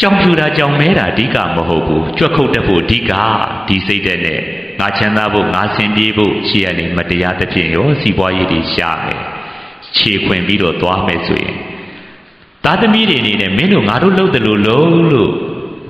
ကြောင်ဖြူတာကြောင်မဲတာအဓိကမဟုတ်ဘူးကြွက်ခုတ်တတ်ဖို့အဓိကဒီစိတ်သက်နဲ့ငါချမ်းသာဖို့ငါဆင်ပြေဖို့ရှိရနေမတရားသဖြင့်ရောစီးပွားရေးတွေရှားမယ်ခြေခွင်ပြီးတော့သွားမယ်ဆိုရင်သားသမီးတွေအနေနဲ့မင်းတို့ငါတို့လှုပ်တယ်လို့လုံးလို့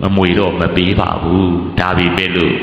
မမွေတော့မပေးပါဘူးဒါပေမဲ့လို့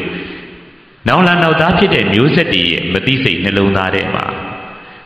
နောင်လာနောက်သားဖြစ်တဲ့မျိုးဆက်တွေရဲ့မသိစိတ်နှလုံးသားထဲမှာ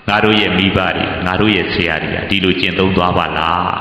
ငါတို့ရဲ့မိဘတွေငါတို့ရဲ့ဆရာတွေကဒီလိုကျင့်သုံးသွားပါလား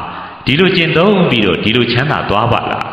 ဒီလိုကျင့်သုံးပြီးတော့ဒီလိုချမ်းသာသွားပါလား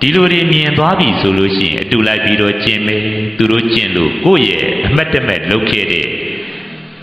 ဒီလိုတွေမြင်သွားပြီဆိုလို့ရှိရင်အတူလိုက်ပြီးတော့ကျင့်မယ်သူတို့ကျင့်လို့ကိုယ့်ရဲ့အမတ်တမဲ့လုပ်ခဲ့တဲ့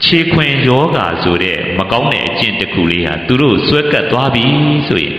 ခြေခွင်ယောဂါဆိုတဲ့မကောင်းတဲ့အကျင့်တစ်ခုလေးဟာသူတို့ဆွဲကပ်သွားပြီဆိုရင်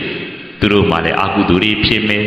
သူတို့မှလည်းအကုသိုလ်တွေဖြစ်မယ်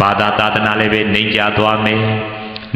ဘာသာသာသနာလည်းပဲနှိမ်ကြသွားမယ်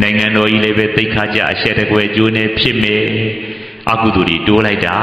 နိုင်ငံတော်ကြီးလည်းပဲသိခါကြအရှက်တကွယ်ကျိုးနေဖြစ်မယ် အကုသိုလ်တွေတိုးလိုက်တာ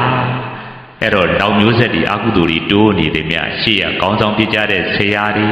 အဲ့တော့တောင်မျိုးဆက်တွေအကုသိုလ်တွေတိုးနေတယ်မြရှေ့ရကောင်းဆောင်ဖြစ်ကြတဲ့ဆရာတွေ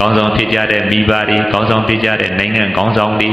ကောင်းဆောင်ဖြစ်ကြတဲ့မိဘတွေကောင်းဆောင်ဖြစ်ကြတဲ့နိုင်ငံကောင်းဆောင်တွေ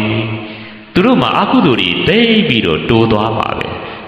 သူတို့မှာအကုသိုလ်တွေတိတ်ပြီးတော့တိုးသွားပါပဲ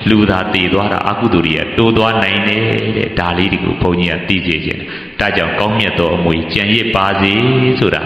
လူသာတည်သွားတာအကုသိုလ်တွေကတိုးသွားနိုင်တယ်တဲ့ဒါလေးတွေကိုဘုန်းကြီးကသိစေခြင်းဒါကြောင့်ကောင်းမြတ်သောအမွေကြံရစ်ပါစေဆိုတာ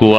ကိုက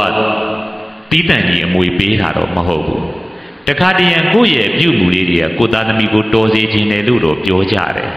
တီးတန့်ကြီးအမွေပေးတာတော့မဟုတ်ဘူး တခါတရံကိုယ့်ရဲ့ပြုမှုလေးတွေကကိုသားသမီးကိုတော်စေခြင်းတယ်လို့တော့ပြောကြတယ်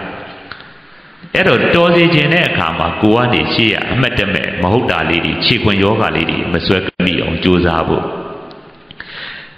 အဲ့တော့တော်စေခြင်းတဲ့အခါမှာကိုကနေရှေ့ရအမှတ်တမဲ့မဟုတ်တာလေးတွေခြေခွင်ယောဂလေးတွေမဆွဲမိအောင်ကြိုးစားဖို့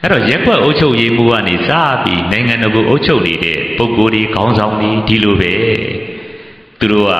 အဲ့တော့ရက်ွက်အုပ်ချုပ်ရေးမှုကနေစပြီးနိုင်ငံတော်ကိုအုပ်ချုပ်နေတဲ့ပုဂ္ဂိုလ်တွေခေါင်းဆောင်တွေဒီလိုပဲသူတို့က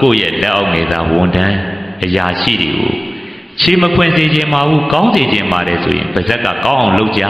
ကိုယ့်ရဲ့လက်အောက်နေသားဝန်ထမ်းအရာရှိတွေကို ခြေမခွင်စေခြင်းမှာဘူးကောင်းစေခြင်းပါတယ်ဆိုရင်ပါဇက်ကကောင်းအောင်လုပ်ကြ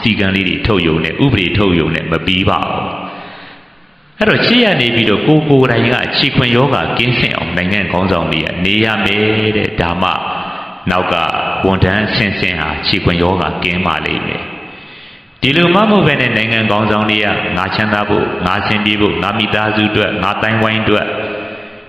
စီကံလေးတွေထုတ်ယုံနဲ့ဥပဒေထုတ်ယုံနဲ့မပြီးပါဘူးအဲ့တော့ခြေရနေပြီးတော့ကိုကိုယ်တိုင်ကခြေခွင်ယောဂကင်းစင်အောင်နိုင်ငံကောင်းဆောင်တွေကနေရမယ်တဲ့ဒါမှနောက်ကဝန်ထမ်းဆင်ဆင်ဟာခြေခွင်ယောဂကင်းပါလိမ့်မယ်ဒီလိုမှမဟုတ်ပဲနဲ့နိုင်ငံကောင်းဆောင်တွေကငါချမ်းသာဖို့ငါဆင်ပြေဖို့ငါမိသားစုအတွက်ငါတိုင်းဝိုင်းအတွက်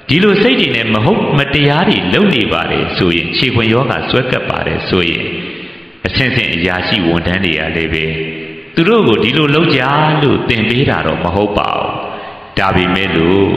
ဒီလိုစိတ်တွေနဲ့မဟုတ်မတရားတွေလုပ်နေပါတယ်ဆိုရင်ခြေခွင်ယောဂဆွဲကပ်ပါတယ်ဆိုရင်အဆင့်ဆင့်အရာရှိဝန်ထမ်းတွေကလည်းပဲသူတို့ကိုဒီလိုလုပ်ကြလို့သင်ပေးတာတော့မဟုတ်ပါဘူးဒါပေမဲ့လို့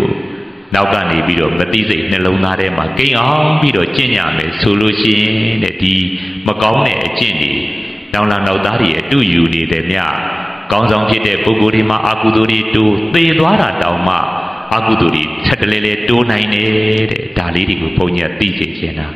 နောက်ကနေပြီးတော့မသိစိတ်နှလုံးသားထဲမှာကိန်းအောင်ပြီးတော့ကျင့်ကြမယ်ဆိုလို့ရှိရင်တဲ့ဒီမကောင်းတဲ့အကျင့်တွေနောင်လာနောက်သားတွေအတူယူနေတယ်မြကောင်းဆောင်ဖြစ်တဲ့ပုဂ္ဂိုလ်တွေမှာအကုသိုလ်တွေတိုးသေသွားတာတောင်မှ အကုသိုလ်တွေဆက်တလဲလဲတိုးနိုင်တယ်တဲ့ဒါလေးတွေကိုဘုန်းကြီးကသိစေချင်တာ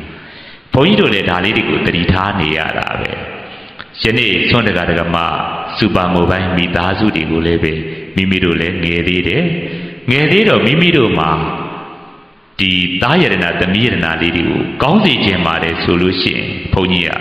ဘုန်းကြီးတို့လည်းဒါလေးတွေကိုသတိထားနေရတာပဲယနေ့ဆွမ်းတကတကမစူပါမိုဘိုင်းမိသားစုတွေကိုလည်းပဲမိမိတို့လည်းငယ်သေးတယ်ငယ်သေးတော့မိမိတို့မှာဒီသားယရနာသမီးယရနာလေးတွေကိုကောင်းစေခြင်းပါတယ်ဆိုလို့ရှိရင်ဘုန်းကြီးက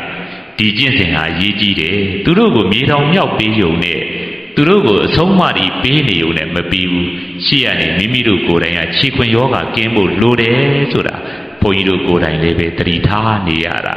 ဒီကျင့်စဉ်ဟာရေးကြည့်တယ်သူတို့ကိုမြေတောင်မြောက်ပေးယုံနဲ့ သူတို့ကိုအဆုံးအမတွေပေးနေုံနဲ့မပြီးဘူးရှိရနေမိမိတို့ကိုယ်တိုင်ကခြေခွင်ယောဂကင်းဖို့လိုတယ်ဆိုတာဘုန်းကြီးတို့ကိုယ်တိုင်လည်းပဲတတိထားနေရတာ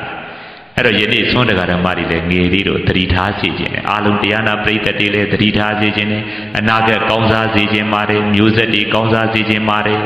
အဲ့တော့ယနေ့သွန်တက္ကဓမ္မတွေလည်းငယ်သေးတော့တတိထားစေခြင်းနဲ့အာလုံးတရားနာပရိသတ်တွေလည်းတတိထားစေခြင်းနဲ့အနာဂတ်ကောင်းစားစေခြင်းပါတယ်မျိုးဆက်တွေကောင်းစားစေခြင်းပါတယ်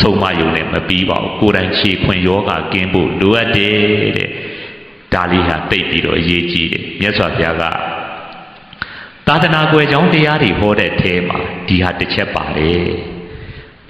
ဆုံးမယုံနဲ့မပြီးပါဘူးကိုယ်တိုင်ခြေခွင်ယောဂကင်းဖို့လိုအပ်တယ်တဲ့ဒါလေးဟာသိပြီးတော့အရေးကြီးတယ်မြတ်စွာဘုရားက သာသနာကွယ်ကြောင်းတရားတွေဟောတဲ့အဲမှာဒီဟာတစ်ချက်ပါတယ်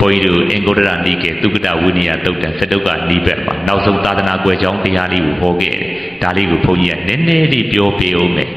ဘုန်းကြီးတို့အင်္ဂုတ္တရနိကေသုက္ကတဝိနည်းတုတ်တံစတုကနိဘက်မှာနောက်ဆုံးသာသနာကွယ်ကြောင်းတရားလေးကိုဟောခဲ့တယ်ဒါလေးကိုဘုန်းကြီးကနည်းနည်းလေးပြောပြအောင်မယ်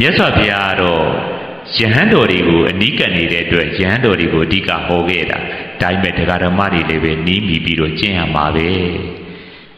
မြတ်စွာဘုရားကတော့ယဟန်တော်တွေကိုအနိကနေတဲ့အတွက်ယဟန်တော်တွေကိုအဓိကဟောခဲ့တာဒါပေမဲ့တရားဓမ္မတွေလည်းပဲနီးမိပြီးတော့ကျင့်ရမှာပဲ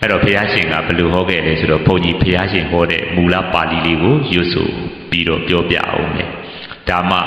အဲ့တော့ဘုရားရှင်ကဘယ်လိုဟောခဲ့လဲဆိုတော့ဘုန်းကြီးဘုရားရှင်ဟောတဲ့မူလပါဠိလေးကိုရွတ်ဆိုပြီးတော့ပြောပြအောင်လေ ဒါမှ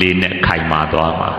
လေးနဲ့ခိုင်မာသွားမှာ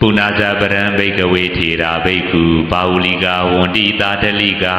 ပုဏ္ဏဇပရံဘိကဝေထေရာဘိက္ခုပါဝလိကဝန္တိတာတလိကာ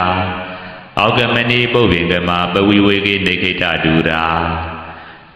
အောက်ကမဏိပုဗ္ဗင်ကမပဝိဝေကေနေခိတဒူရာ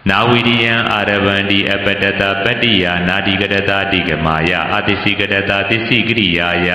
နာဝိရိယံအာရဗန္တိအပတတပတ္တိယာနာတိကရတတိကမာယအတိစိကရတသစ္စည်းကရိယာယ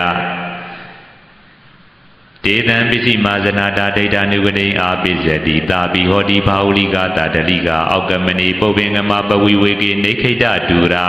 ဒေသံပစ္စည်းမာဇနာတာဒိဋ္ဌာနုကတိအာပိစတိတာပိဟောတိဘာဝလိကတာတလိကအောက်ကမဏိပုဗ္ဗင်ကမပဝိဝေကေနေခိတဒူရာ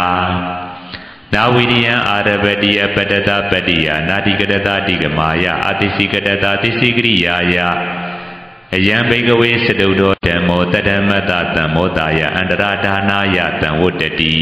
နာဝိရိယံအာရဗတိအပတတပတ္တိယာနာတိကရတတိကမာယအတိစိကရတသစ္စည်းကရိယာယအယံဘိကဝေစတုတော်ဓမ္မောတတမတတံမောတာယအန္တရာဒါနာယတံဝတ္တတိ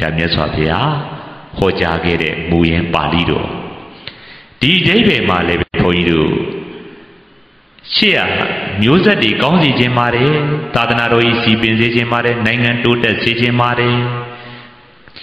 ဒါမြတ်စွာဘုရားဟောကြားခဲ့တဲ့မူရင်းပါဠိတော် ဒီအဓိပ္ပာယ်မှာလည်းဘုန်းကြီးတို့ရှေ့ရမျိုးဆက်တွေကောင်းစီခြင်းပါတယ်သာသနာတော်ကြီးစီပင်စေခြင်းပါတယ်နိုင်ငံတိုးတက်စေခြင်းပါတယ်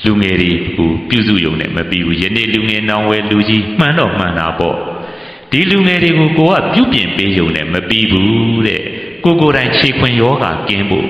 လူငယ်တွေကိုပြုစုယုံနဲ့မပြီးဘူးယနေ့လူငယ်နောင်ဝဲလူကြီးမှန်တော့မှန်တာပေါ့ဒီလူငယ်တွေကိုကိုကပြုပြင်ပေးယုံနဲ့မပြီးဘူးတဲ့ကိုကိုယ်တိုင်ခြေခွင်ယောဂကင်းဖို့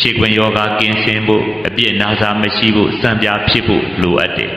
ခြေခွင်ယောဂကင်းစင်ဖို့အပြစ်နာစာမရှိဖို့စံပြဖြစ်ဖို့လိုအပ်တယ်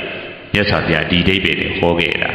မြတ်စွာဘုရားဒီဒိဋ္ဌိတွေဟောခဲ့တာ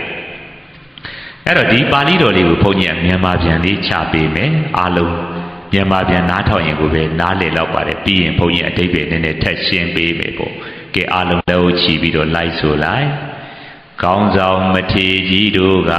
အဲ့တော့ဒီပါဠိတော်လေးကိုဘုန်းကြီးကမြန်မာပြန်လေးချပေးမယ်အားလုံးမြန်မာပြန်နားထောင်ရင်ကိုပဲနားလည်တော့ပါတယ်ပြီးရင်ဘုန်းကြီးအတိတ်ပဲနည်းနည်းထက်ရှင်းပေးမယ်ပေါ့ကဲအားလုံးလည်းချီပြီးတော့လိုက်ဆိုလိုက်ကောင်းဆောင်မထေကြီးတို့က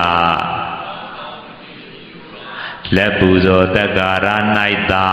လက်ပူဇော်တက္ကာရ၌သာ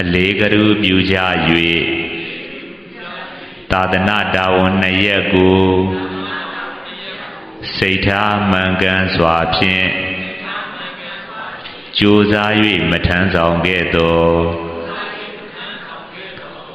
အလေးကရုပြုကြ၍သာသနာတာဝန်နှစ်ရက်ကို စိတ်ထားမှန်ကန်စွာဖြင့်ကြိုးစား၍မထမ်းဆောင်ခဲ့သော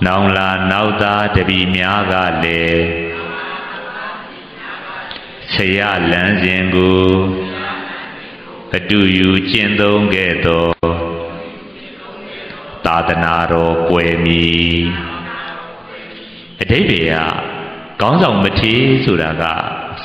နောင်လာနောက်သားတပီများကလည်းဆရာလမ်းစဉ်ကိုအတူယူကျင့်သုံးခဲ့သောသာသနာတော်ကွယ်မီအတိတ်တွေကကောင်းဆောင်မထေဆိုတာက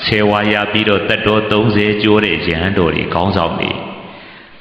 ဆယ်ဝါရပြီးတော့တက်တော်30ကျိုးတဲ့ရဟန်းတော်တွေကောင်းဆောင်တွေ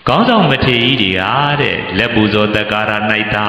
ကောင်းဆောင်မထေကြီးတွေကတဲ့လက်ပူဇော်တက္ကာရ၌သာ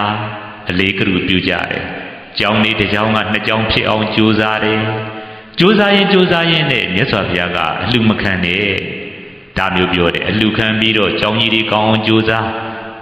အလေးကရုပြုကြတယ်။ကျောင်းလေးတစ်ကျောင်းကနှစ်ကျောင်းဖြစ်အောင်ကြိုးစားတယ်။ကြိုးစားရင်ကြိုးစားရင်နဲ့မြတ်စွာဘုရားကအလှမခံနဲ့ဒါမျိုးပြောတယ်အလှခံပြီးတော့ကျောင်းကြီးတွေကောင်းအောင်ကြိုးစား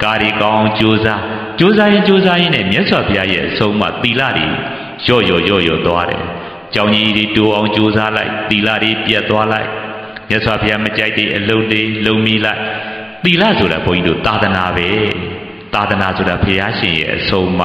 ကားတွေကောင်းအောင်ကြိုးစားကြိုးစားရင်ကြိုးစားရင်နဲ့မြတ်စွာဘုရားရဲ့အဆုံးအမသီလတွေရော့ရော့ရော့ရော့သွားတယ်။ ကျောင်းကြီးတွေတိုးအောင်ကြိုးစားလိုက်သီလတွေပြတ်သွားလိုက်မြတ်စွာဘုရားမကြိုက်တဲ့အလုပ်တွေလုံမိလိုက်သီလဆိုတာဘုန်းကြီးတို့သာသနာပဲသာသနာဆိုတာဘုရားရှင်ရဲ့အဆုံးအမ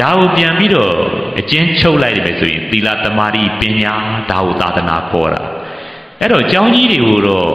ဒါကိုပြန်ပြီးတော့အကျဉ်းချုပ်လိုက်တယ်ဆိုရင်သီလသမารိပညာဒါကိုသာသနာခေါ်တာအဲ့တော့ကျောင်းကြီးတွေကိုတော့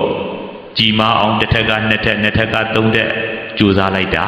ကြီးမားအောင်တစ်ထက်ကနှစ်ထက်နှစ်ထက်ကသုံးထက်ကြိုးစားလိုက်တာ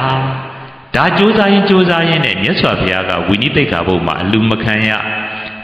ဒါကြိုးစားရင်ကြိုးစားရင်နဲ့မြတ်စွာဘုရားကဝိနိသိက္ခာဘုံမှာအလူမခံရ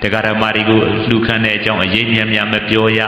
တရားဓမ္မတွေကိုလှူခံတဲ့အကြောင်းအရေးမြတ်များမပြောရ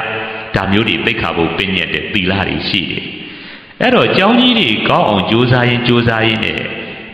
ဒါမျိုးတွေသိက္ခာဘုံပင်ညက်တဲ့သီလတွေရှိတယ်အဲ့တော့ကျောင်းကြီးတွေကောင်းအောင်ကြိုးစားရင်ကြိုးစားရင်နဲ့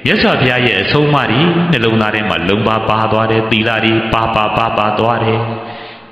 မြတ်စွာဘုရားရဲ့အဆုံးအမတွေနှလုံးသားထဲမှာလုံပါပါသွားတယ်သီလတွေပါပါပါပါသွားတယ်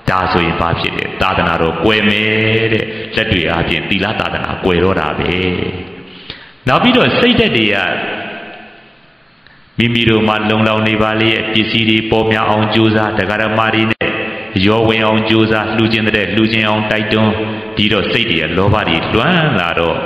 ဒါဆိုရင်ဘာဖြစ်လဲသာသနာတော်ကွယ်မယ်တဲ့လက်တွေအပြင်သီလသာသနာကွယ်တော့တာပဲနောက်ပြီးတော့စိတ်သက်တွေက မိမိတို့မှာလုံလောက်နေပါလေရဲ့ပစ္စည်းတွေပေါ်များအောင်ကြိုးစားတရားဓမ္မတွေနဲ့ရောဝင်အောင်ကြိုးစားလှူခြင်းတဲ့လှူခြင်းအောင်တိုက်တွန်းပြီးတော့စိတ်တွေကလောဘတွေလွမ်းလာတော့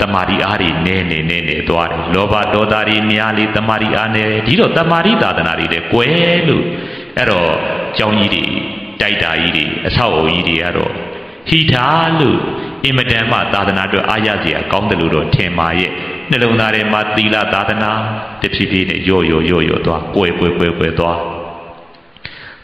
တမာရီအားတွေနဲနေနေနေသွားတယ်လောဘဒေါသတွေများလေတမာရီအားနေဒီတော့တမာရီသာသနာတွေလည်းကွယ်လို့အဲ့တော့ကြောင်းကြီးတွေတိုက်တာကြီးတွေအဆောက်အဦကြီးတွေကတော့ဟိထာလို့အင်မတန်မှသာသနာအတွက်အားရစရာကောင်းတယ်လို့တော့ထင်ပါရဲ့ နှလုံးသားထဲမှာသီလသာသနာတဖြည်းဖြည်းနဲ့ရော့ရော့ရော့ရော့သွားကွယ်ကွယ်ကွယ်ကွယ်သွား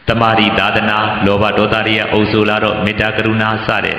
တမာရီသာသနာလောဘဒေါသတွေရဲ့အုပ်ဆိုလာတော့မေတ္တာကရုဏာစတဲ့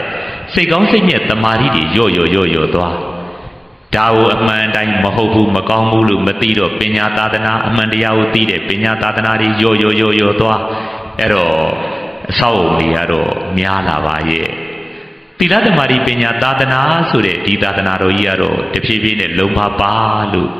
စိတ်ကောင်းစိတ်မြတ်တမာရီတွေရော့ရော့ရော့ရော့သွားဒါကိုအမှန်တိုင်းမဟုတ်ဘူးမကောင်းဘူးလို့မသိတော့ပညာသာသနာအမှန်တရားကိုသိတဲ့ပညာသာသနာတွေရော့ရော့ရော့ရော့သွားအဲ့တော့အဆောက်အုံတွေကတော့များလာပါရဲ့ သီလသမารိပညာသာသနာဆိုတဲ့ဒီသာသနာတော်ကြီးကတော့တဖြည်းဖြည်းနဲ့လုံပါပါလို့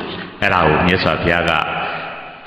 အဲ့ဒါကိုမြတ်စွာဘုရားက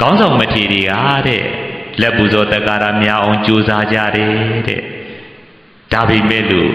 ကောင်းဆောင်မထေတွေကတဲ့လက်ပူဇော်တက္ကာရများအောင်ကြိုးစားကြတယ်တဲ့ဒါပေမဲ့လို့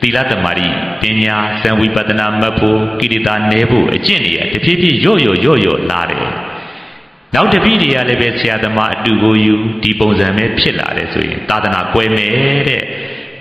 သီလသမารိပညာစံဝိပဿနာမတ်ဖို့ကိရိတာနဲဖို့အကျင့်တွေတဖြည်းဖြည်းရော့ရော့ရော့ရော့လာတယ်နောက်တပည့်တွေကလည်းပဲဆရာသမားအတူကိုယူဒီပုံစံပဲဖြစ်လာတယ်ဆိုရင်သာသနာကွဲမယ်တဲ့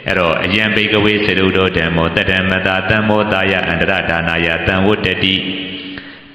အဲ့တော့အယံဘိကဝေစေတုတော်ဓမ္မောတတ္တမတာတမ္မောတာယအန္တရဒါနာယတံဝတ္တတိ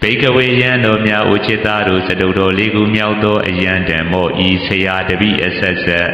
ဘိကဝေယံတော်များဥจิตသားတို့စတုတော်လေးခုမြောက်သောအယံဓမ္မောဤဆရာတပည့်အဆက်ဆက်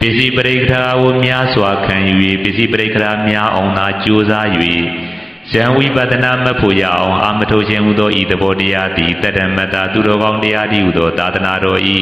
ပစ္စည်းပရိက္ခာကိုများစွာခံယူ၍ပစ္စည်းပရိက္ခာများအောင်သာကြိုးစား၍ ဇံဝိပဒနာမဖို့ရအောင်အာမထိုခြင်းဟူသောဤသဘောတရားသည်တတမတသူတော်ကောင်းတရားသည်ဟူသောသာသနာတော်ဤ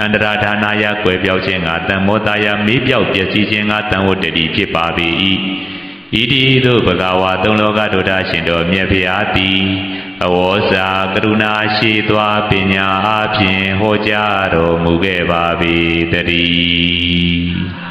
အန္တရာဌာနာယကွယ်ပြောက်ခြင်းကတံမောတာယမေးပြောက်ပျက်စီးခြင်းကတံဝတ္တတိဖြစ်ပါပေ၏ဤတိသို့ဘဂဝါသုံးလောကဒုဒ္ဒရှင်တော်မြတ်ဖျားသည်အဝေါစာကရုဏာရှိသွားပညာအဖြင့်ဟောကြားတော်မူခဲ့ပါပေတည်း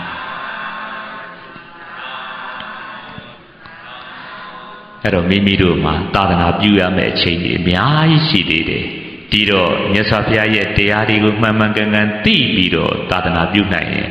အဲ့တော့မိမိတို့မှာသာသနာပြုရမယ့်အချိန်ကြီးအများကြီးရှိသေးတယ်ဒီတော့မြတ်စွာဘုရားရဲ့တရားတွေကိုမှန်မှန်ကန်ကန်သိပြီးတော့သာသနာပြုနိုင်ရင်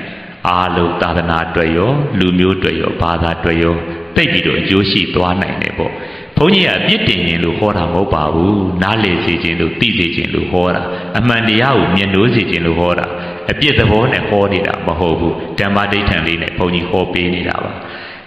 အားလုံးသာသနာအတွက်ရောလူမျိုးအတွက်ရောဘာသာအတွက်ရောသိပြီးတော့အကျိုးရှိသွားနိုင်တယ်ပေါ့ဘုန်းကြီးကအပြစ်တင်ရင်လို့ဟောတာမဟုတ်ပါဘူးနားလေစေခြင်းလို့သိစေခြင်းလို့ဟောတာအမှန်တရားကိုမြင်လို့စေခြင်းလို့ဟောတာအပြစ်သဘောနဲ့ဟောနေတာမဟုတ်ဘူးဓမ္မဒိဋ္ဌံလေးနဲ့ဘုန်းကြီးဟောပေးနေတာပါ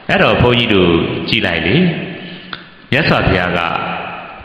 အဲ့တော့ဘုန်းကြီးတို့ကြည်လိုက်လေ မြတ်စွာဘုရားက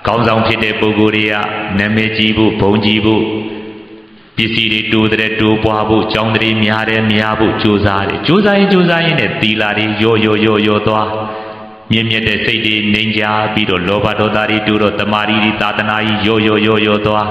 ကောင်းဆောင်ဖြစ်တဲ့ပုဂ္ဂိုလ်တွေကနာမည်ကြီးဖို့ဘုံကြီးဖို့ပစ္စည်းတွေတိုးတဲ့တိုးပွားဖို့ကြောင်းတွေများတယ်များဖို့ကြိုးစားတယ်ကြိုးစားရင်ကြိုးစားရင်နဲ့သီလာတွေရောရောရောရောသွားမြင့်မြတ်တဲ့စိတ်တွေနှိမ်ကြပြီးတော့လောဘဒေါသတွေတိုးတော့တမာရီတွေသာသနာကြီးရောရောရောရောသွား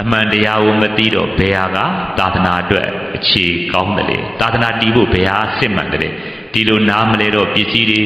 အမှန်တရားကိုမသိတော့ဘယ်ဟာကသာသနာအတွက်အခြေကောင်းတယ်လေသာသနာတည်ဖို့ဘယ်ဟာစစ်မှန်တယ်လေဒီလိုနားမလဲတော့ပစ္စည်းတွေ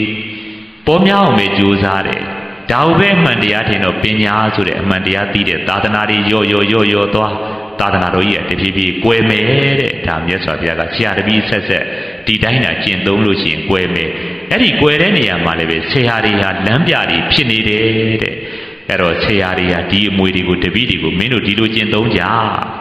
ပေါ်များအောင်ပဲကြိုးစားတယ်ဒါဟုပဲအမှန်တရားထင်တော့ပညာဆိုတဲ့အမှန်တရားသိတဲ့သာသနာတွေရော့ရော့ရော့ရော့သွားသာသနာတော်ကြီးကတဖြည်းဖြည်းကွယ်မယ်တဲ့ဒါမြတ်စွာဘုရားကဆရာတပည့်ဆက်ဆက်ဒီတိုင်းသာကျင့်သုံးလို့ရှိရင်ကွယ်မယ်အဲ့ဒီကွယ်တဲ့နေရာမှာလည်းပဲဆရာတွေဟာလမ်းပြတွေဖြစ်နေတယ်တဲ့အဲ့တော့ဆရာတွေဟာဒီအမွေတွေကိုတပည့်တွေကိုမင်းတို့ဒီလိုကျင့်သုံးကြ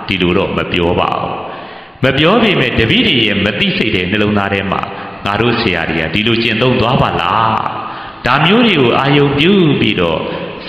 ဒီလိုတော့မပြောပါဘူးမပြောပေမဲ့တပည့်တွေရဲ့မသိစိတ်တဲ့နှလုံးသားထဲမှာငါတို့ဆရာတွေကဒီလိုကျင့်သုံးသွားပါလား ဒါမျိုးတွေကိုအာယုံပြုပြီးတော့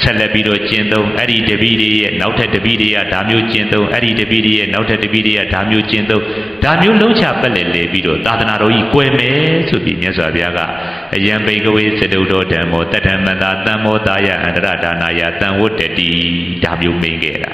ဆက်လက်ပြီးတော့ကျင့်သုံးအဲ့ဒီတပည့်တွေရဲ့နောက်ထပ်တပည့်တွေကဒါမျိုးကျင့်သုံးအဲ့ဒီတပည့်တွေရဲ့နောက်ထပ်တပည့်တွေကဒါမျိုးကျင့်သုံးဒါမျိုးလုံးချပက်လေလေပြီးတော့သာသနာတော်ကြီးကွယ်မယ်ဆိုပြီးမြတ်စွာဘုရားကအယံဘိကဝေစတုတော်ဓမ္မောတတ္တမန္တာတမ္မောတာယအန္တရဒါနာယတံဝတ္တတိဒါမျိုးမိန်ခဲ့တာ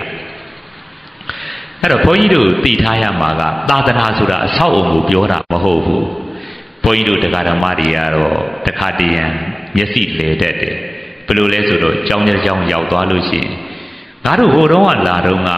အဲ့တော့ဘုန်းကြီးတို့သိထားရမှာကသာသနာဆိုတာအဆောက်အုံကိုပြောတာမဟုတ်ဘူးဘု န်းကြီးတို့တရားဓမ္မတွေကတော့တခါတည်းရန်မျက်စိလဲတတ်တယ်ဘယ်လိုလဲဆိုတော့ကြောင်းတဲ့ကြောင်းရောက်သွားလို့ရှိရင်ငါတို့ဟိုတုန်းကလာတော့က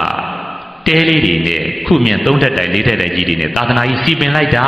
တဲလေးတွေနဲ့ခုမြင်သုံးထက်တိုင်လေးထက်တိုင်ကြီးတွေနဲ့သာသနာကြီးစီပင်လိုက်တာ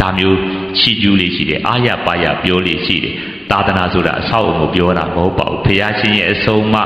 ဒါမျိုးချီကျူးလေးရှိတယ်အာရပါရပြောလေးရှိတယ်သာသနာဆိုတာအဆောက်အုံကိုပြောတာမဟုတ်ပါဘူးဖះရှင်ရဲ့အဆုံးအမ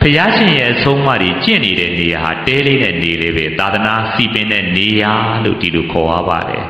ဖះရှင်ရဲ့အဆုံးအမတွေကျင့်နေတဲ့နေရာဟာတဲလေးနဲ့နေလေးပဲသာသနာစီပင်တဲ့နေရာလို့ဒီလိုခေါ်ရပါတယ်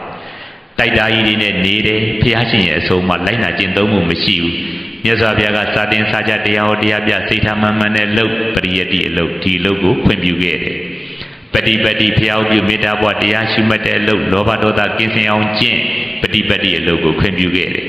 တိုက်တာကြီးတွေနဲ့နေတယ်ဖះရှင်ရဲ့အဆုံးအမလိုက်နာကျင့်သုံးမှုမရှိဘူးမြတ်စွာဘုရားကစာတင်စာကြတရားဟောတရားပြစိတ်ထားမှန်မှန်နဲ့လှုပ်ပရိယတိအလုပ်ဒီလုပ်ကိုခွင့်ပြုခဲ့တယ်ပฏิပတိဖျောက်ပြုမေတ္တာဘဝတရားရှုမှတ်တဲ့အလုပ်လောဘဒေါသကင်းစင်အောင်ကျင့်ပฏิပတိအလုပ်ကိုခွင့်ပြုခဲ့တယ်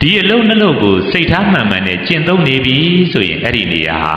ဒီအလုပ်နှလုံးကိုစိတ်ထားမှန်မှန်နဲ့ကျင့်သုံးနေပြီဆိုရင်အဲ့ဒီနေရာဟာ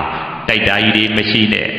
တိုက်တာကြီးတွေမရှိနဲ့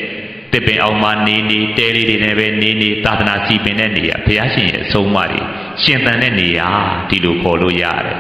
တစ်ပင်အောင်မှနေနေတဲလေးတွေနဲ့ပဲနေနေသာသနာစီပင်တဲ့နေရာဘုရားရှင်ရဲ့အဆုံးအမတွေရှင်သန်တဲ့နေရာဒီလိုခေါ်လို့ရတယ်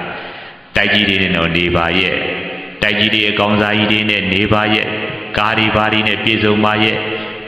တိုက်ကြီးတွေနဲ့တော့နေပါရဲ့တိုက်ကြီးတွေအကောင်စားကြီးတွေနဲ့နေပါရဲ့ကားတွေဘာတွေနဲ့ပြည်စုံပါရဲ့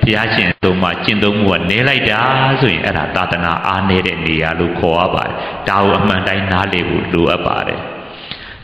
ဘုရားရှင်သုံးမှကျင့်သုံးမှုကနေလိုက်တာဆိုရင်အဲ့ဒါသာသနာအားနေတဲ့နေရာလို့ခေါ်ရပါတယ်ဒါကိုအမှန်တိုင်းနားလည်ဖို့လိုအပ်ပါတယ်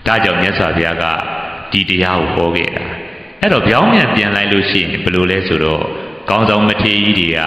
ဒါကြောင့်မြတ်စွာဘုရားကဒီတရားကိုဟောခဲ့တာအဲ့တော့ပြောင်းပြန်ပြန်လိုက်လို့ရှိရင်ဘယ်လိုလဲဆိုတော့ကောင်းဆောင်မထေရကြီးတွေက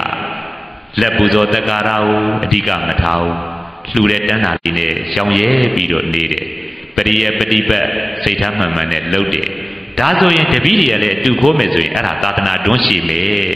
လက်ပူဇော်တက္ကာရာကိုအဓိကမထားဘူး လှူတဲ့တန်းတာလေးနဲ့ရှောင်ရဲပြီးတော့နေတယ်ပရိယပฏิပတ်စိတ်ထားမှန်မှန်နဲ့လုပ်တယ်ဒါဆိုရင်တပည့်တွေကလည်းအတူခိုးမယ်ဆိုရင်အဲ့ဒါသာသနာတွန်းရှိမယ်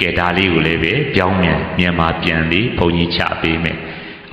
ကဲဒါလေးကိုလည်းပဲပြောင်းမြန်မြန်မာပြန်လေးဘုံကြီးချပေးမယ်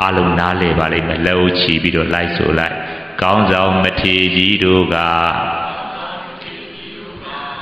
အလုံးနားလေပါလိမ့်မယ်လက်အုပ်ချီပြီးတော့လိုက်ဆိုလိုက်ကောင်းဆောင်မထေကြီးတို့က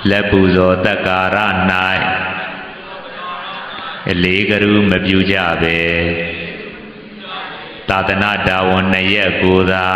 လက်ပူဇော်တက္ကာရ၌အလေးကရုမပြုကြပဲ သာသနာတာဝန်နှစ်ရက်ကိုသာ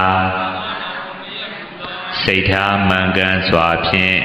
စိတ်ထားမှန်ကန်စွာဖြင့်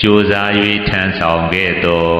ကြိုးစား၍ထမ်းဆောင်ခဲ့သော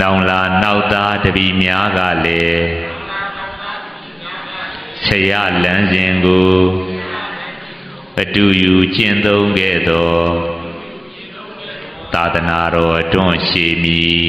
နောင်လာနောက်သားတပီများကလည်းဆရာလမ်းစဉ်ကိုအတူယူကျင့်သုံးခဲ့သောသာသနာတော်တွန့်ရှိမည်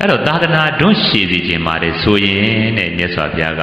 အဲ့တော့သာသနာတွန့်ရှိစီခြင်းပါတယ်ဆိုရင်တဲ့မြတ်စွာဘုရားက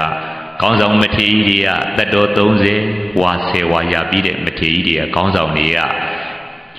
ကောင်းဆောင်မထေရကြီးတွေကတတ်တော်30ဝါ10ဝါရပြီးတဲ့မထေရကြီးတွေကကောင်းဆောင်တွေက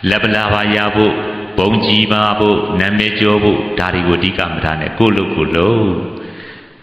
လက်ပလာပါရဖို့ဘုံကြီးပါဖို့နာမည်ကျော်ဖို့ဒါတွေကိုအဓိကမထားနဲ့ကိုလုတ်ကိုလုတ်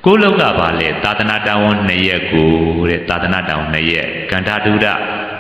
ကိုလုတ်ကပါလေသာသနာတော်ဝန်2ရက်ကိုတဲ့သာသနာတော်2ရက်ကန္တာတုဒ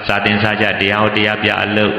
စာတင်စာကြတရားဟောတရားပြအလုပ်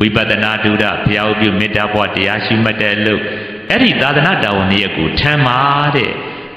ဝိပဿနာတုဒဘုရားဥပြုမေတ္တာဘွားတရားရှိမှတ်တဲ့အလုပ် အဲ့ဒီသာသနာတော်ဝန်2ရက်ကိုထမ်းပါတဲ့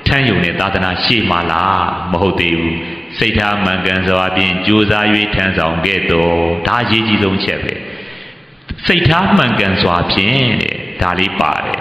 ထမ်းယုံတဲ့သာသနာရှေ့မှာလားမဟုတ်သေးဘူးစိတ်ထားမှန်ကန်စွာဖြင့်ကြိုးစား၍ထမ်းဆောင်ခဲ့တော်ဒါအရေးကြီးဆုံးချက်ပဲစိတ်ထားမှန်ကန်စွာဖြင့်တဲ့ဒါလေးပါတယ်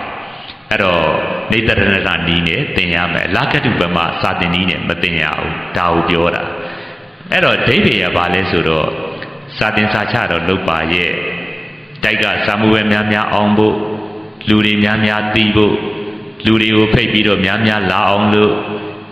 အဲ့တော့နေတရဏတာနီးနဲ့သင်ရမယ်လာကတုပမစာတင်နီးနဲ့မသင်ရဘူးဒါကိုပြောတာအဲ့တော့ဒိဋ္ဌိရပါလဲဆိုတော့စာတင်စာချတော့လုတ်ပါရဲ့တိုက်ကစာမှုပဲများများအောင်ဖို့ လူတွေများများသိဖို့လူတွေကိုဖိတ်ပြီးတော့များများလာအောင်လို့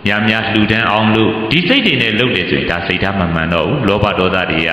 များများလှူဒန်းအောင်လို့ဒီစိတ်တွေနဲ့လုပ်တယ်ဆိုရင်ဒါစိတ်ထားမှန်မှန်တော့ဘူးလောဘဒေါသတွေက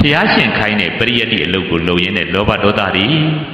ဘုရားရှင်ခိုင်းတဲ့ပရိယတ်တိအလုပ်ကိုလုပ်ရင်းနဲ့လောဘဒေါသတွေ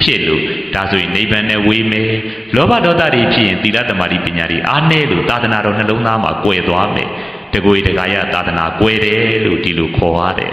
ဖြစ်လို့ဒါဆိုရင်နိဗ္ဗာန်နဲ့ဝေးမယ်လောဘဒေါသတွေဖြစ်ရင်သီလသမာဓိပညာတွေအားနည်းလို့သာသနာတော်နှလုံးသားမှာကွယ်သွားမယ်တကွေတကာယသာသနာကွယ်တယ်လို့ဒီလိုခေါ်ရတယ်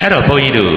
အဲ့တော့ဘုန်းကြီးတို့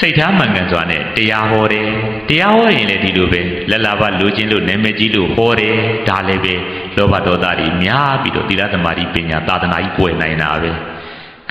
စိတ်ထားမှန်ကန်စွာနဲ့တရားဟောတယ်တရားဟောရင်လည်းဒီလိုပဲလက်လာပါလိုချင်လို့နာမည်ကြီးလို့ဟောတယ်ဒါလည်းပဲလောဘဒေါသတွေများပြီးတော့သီလသမာဓိပညာသာသနာကြီးကွယ်နိုင်တာပဲ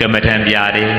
ကမ္မထံပြတယ်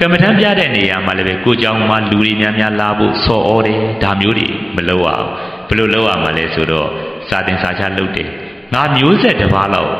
ကမ္မထံပြတဲ့နေရာမှာလည်းပဲကိုကြောင်မှလူတွေများများလာဖို့ဆော်ဩတယ်ဒါမျိုးတွေမလုပ်အောင်ဘယ်လိုလုပ်ရမှာလဲဆိုတော့စာတင်စာချလုပ်တယ်ငါမျိုးဆက်တစ်ပါးလောက်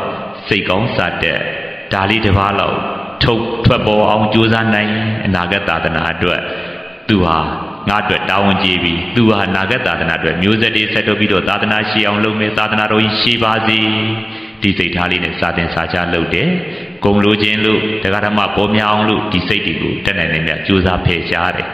စိတ်ကောင်းစာတက်ဒါလေးတစ်ပါးလောက်ထုတ်ထွက်ပေါ်အောင်ကြိုးစားနိုင်အနာဂတ်သာသနာအတွက် သူဟာငါအတွက်တာဝန်ကြီးပြီသူဟာနာဂတ်သာသနာအတွက်မျိုးဆက်တွေဆက်ထုတ်ပြီးတော့သာသနာရှိအောင်လုပ်မယ်သာသနာတော်ကြီးရှိပါစေဒီစိတ်ထားလေးနဲ့စာသင်စာချလုပ်တယ်ဂုံလိုခြင်းလို့တရားဓမ္မပေါ်များအောင်လို့ဒီစိတ်တွေကိုတက်နိုင်နေမြတ်ကြိုးစားဖယ်ရှားတယ်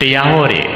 တရားဟောတယ်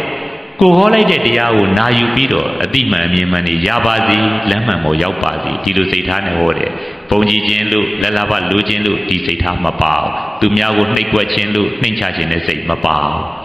ကိုဟောလိုက်တဲ့တရားကိုနာယူပြီးတော့အတိမှန်အမြင်မှန်နေရပါစေလမ်းမှန်ပေါ်ရောက်ပါစေဒီလိုစိတ်ထားနဲ့ဟောတယ်ပုံကြည်ခြင်းလို့လက်လာပလိုခြင်းလို့ဒီစိတ်ထားမပါဘူးသူများကိုနှိပ်ကွက်ခြင်းလို့နှိမ်ချခြင်းနဲ့စိတ်မပါဘူး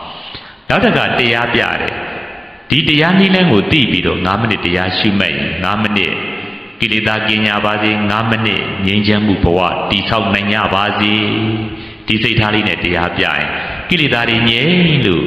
နောက်တစ်ခါတရားပြတယ်ဒီတရားနည်းလမ်းကိုသိပြီးတော့9မိနစ်တရားရှုမှတ်ရင်9မိနစ်ကိလေသာကင်ညာပါစေ9မိနစ်ငြိမ်းချမ်းမှုဘဝတည်ဆောက်နိုင်ကြပါစေဒီစိတ်ထားလေးနဲ့တရားပြရင်ကိလေသာတွေငြိမ်းလို့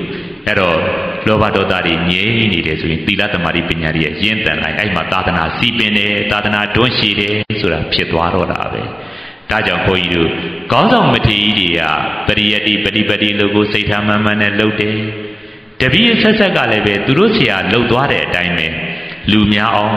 အဲ့တော့လောဘဒေါသတွေငြိမ်းနေတယ်ဆိုရင်သီလသမာဓိပညာတွေရဲ့ရင့်တန်လိုက်အဲ့မှာသာသနာစီးပင်တယ်သာသနာတွန်းရှည်တယ်ဆိုတာဖြစ်သွားတော့တာပဲဒါကြောင့်ဘုန်းကြီးတို့ကောင်းဆောင်မထေရကြီးတွေကပရိယတိပฏิပတိလို့ကိုစိတ်ထားမှန်မှန်နဲ့လုပ်တယ် တပည့်ဆက်ဆက်ကလည်းပဲသူတို့ဆရာလှုပ်သွားတဲ့အတိုင်းပဲလူများအောင်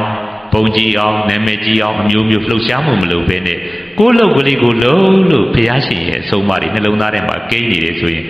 ပုံကြီးအောင်နာမည်ကြီးအောင်အမျိုးမျိုးလှုပ်ရှားမှုမလုပ်ဘဲနဲ့ကိုယ်လှုပ်ကလေးကိုလှုပ်လို့ဘုရားရှင်ရဲ့အဆုံးအမတွေနှလုံးသားထဲမှာကိန်းနေတယ်ဆိုရင်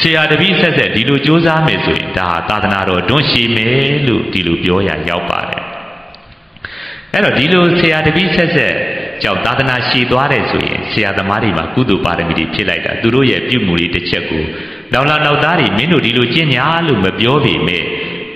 ဆရာတပည့်ဆက်ဆက်ဒီလိုကြိုးစားမယ်ဆိုရင်ဒါသာသနာတော်တွန်းရှိမယ်လို့ဒီလိုပြောရရောက်ပါတယ်အဲ့တော့ဒီလိုဆရာတပည့်ဆက်ဆက် ကြောင့်သာသနာရှည်သွားတယ်ဆိုရင်ဆရာသမားတွေမှာကုသိုလ်ပါရမီတွေဖြစ်လိုက်တာသူတို့ရဲ့ပြုမှုတွေတစ်ချက်ကိုနောက်လာနောက်သားတွေမင်းတို့ဒီလိုကျင့်ညာလို့မပြောပေမဲ့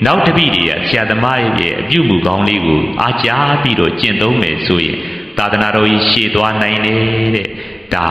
နောက်တပိတွေကဆရာသမားရဲ့အပြုမှုကောင်းလေးကိုအားကြားပြီးတော့ကျင့်သုံးမယ်ဆိုရင်သာသနာတော်ကြီးရှည်သွားနိုင်တယ်တဲ့ဒါ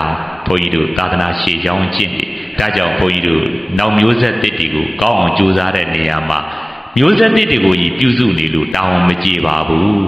ဘုန်းကြီးတို့သာသနာရှည်ကြောင်းကျင့်တယ်ဒါကြောင့်ဘုန်းကြီးတို့နောက်မျိုးဆက်တစ်တွေကိုကောင်းအောင်ကြိုးစားတဲ့နေရာမှာမျိုးဆက်တစ်တွေကိုကြီးပြုစုနေလို့တောင်းမကြည့်ပါဘူး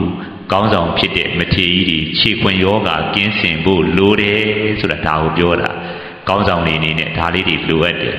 ကောင်းဆောင်ဖြစ်တဲ့မထေရကြီးခြေခွင်ယောဂကင်းစင်ဖို့လိုတယ်ဆိုတာဒါကိုပြောတာကောင်းဆောင်နေနေနဲ့ဒါလေးတွေလိုအပ်တယ်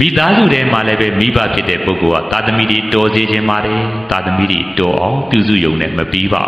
မိသားစုထဲမှာလည်းပဲမိဘဖြစ်တဲ့ပုဂ္ဂိုလ်ကသာသမီတွေတော်စေခြင်းပါတယ်သာသမီတွေတော်အောင်ပြုစုယုံနဲ့မပြီးပါ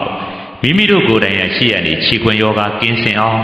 ဘူးမိမိတို့ကိုယ်တိုင်ရရှိရနေခြေခွင်ယောဂကင်းစင်အောင်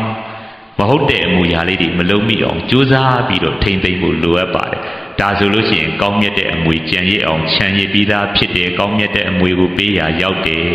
မဟုတ်တဲ့အမူအရာလေးတွေမလုံးမိအောင်ကြိုးစားပြီးတော့ထိမ့်သိမ့်ဖို့လိုအပ်ပါတယ် ဒါဆိုလို့ရှိရင်ကောင်းမြတ်တဲ့အမွေကြံရစ်အောင်ခြံရစ်ပြီးသားဖြစ်တယ်ကောင်းမြတ်တဲ့အမွေကိုပေးရာရောက်တယ်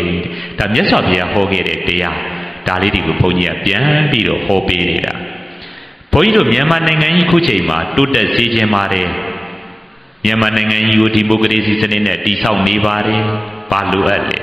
ဒါမြတ်စွာဘုရားဟောခဲ့တဲ့တရားဒါလေးတွေကိုဘုန်းကြီးကပြန်ပြီးတော့ဟောပေးနေတာဘုန်းကြီးတို့မြန်မာနိုင်ငံကြီးခုချိန်မှာတိုးတက်စေခြင်းပါတယ်မြန်မာနိုင်ငံကြီးကိုဒီမိုကရေစီစနစ်နဲ့တည်ဆောက်နေပါတယ်ဘာလိုအပ်လဲ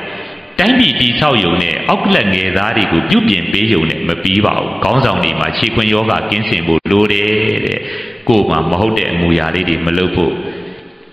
တိုင်းပြည်တိဆောက်ယုံနဲ့အောက်ကလငယ်သားတွေကိုပြုပြင်ပေးယုံနဲ့မပြီးပါဘူးခေါင်းဆောင်တွေမှာခြေခွင်ယောဂကင်းစင်ဖို့လိုတယ်တဲ့ ကိုယ်မှမဟုတ်တဲ့အမူအရာလေးတွေမလုပ်ဖို့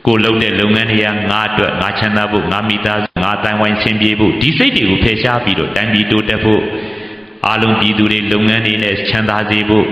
ကိုလုပ်တဲ့လုပ်ငန်းတွေကငါအတွက်ငါချမ်းသာဖို့ငါမိသားစုငါတန်ဝိုင်းဆင်ပြေဖို့ဒီစိတ်တွေကိုဖယ်ရှားပြီးတော့တိုင်းပြည်တိုးတက်ဖို့အားလုံးပြည်သူတွေလုပ်ငန်းတွေနဲ့ချမ်းသာစေဖို့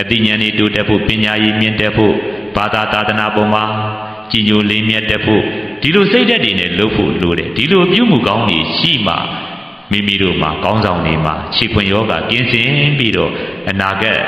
အသိဉာဏ်တွေတိုးတက်ဖို့ပညာရည်မြင့်တက်ဖို့ဘာသာသာသနာပေါ်မှာကြည်ညိုလေးမြတ်တက်ဖို့ဒီလိုစိတ်ဓာတ်တွေနဲ့လုပ်ဖို့လိုတယ်ဒီလိုပြုမှုကောင်းတွေရှိမှမိမိတို့မှာကောင်းဆောင်နေမှာခြေခွင်ယောဂကင်းစင်ပြီးတော့အနာဂတ်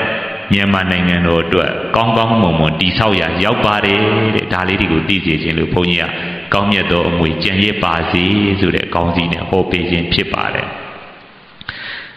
မြန်မာနိုင်ငံတော်အတွက်ကောင်းကောင်းမွန်မွန်တည်ဆောက်ရရောက်ပါတယ်တဲ့ဒါလေးတွေကိုသိစေခြင်းလို့ဘုန်းကြီးကကောင်းမြတ်သောအမွေကြံရစ်ပါစေဆိုတဲ့ကောင်းစီနဲ့ဟောပေးခြင်းဖြစ်ပါတယ်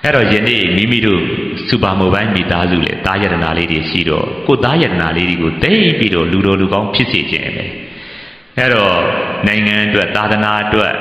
အဲ့တော့ယနေ့မိမိတို့စူပါမိုဘိုင်းမိသားစုလေတာယတနာလေးတွေရှိတော့ကိုတာယတနာလေးတွေကိုသိပြီးတော့လူတော်လူကောင်းဖြစ်စေခြင်းပဲအဲ့တော့နိုင်ငံအတွက်သာသနာအတွက်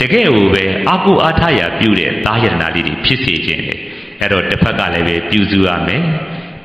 တကယ်ကိုပဲအာကုအားထရာပြုတဲ့တာယတနာလေးတွေဖြစ်စေခြင်းလေအဲ့တော့တစ်ဖက်ကလည်းပဲပြုစုရမယ်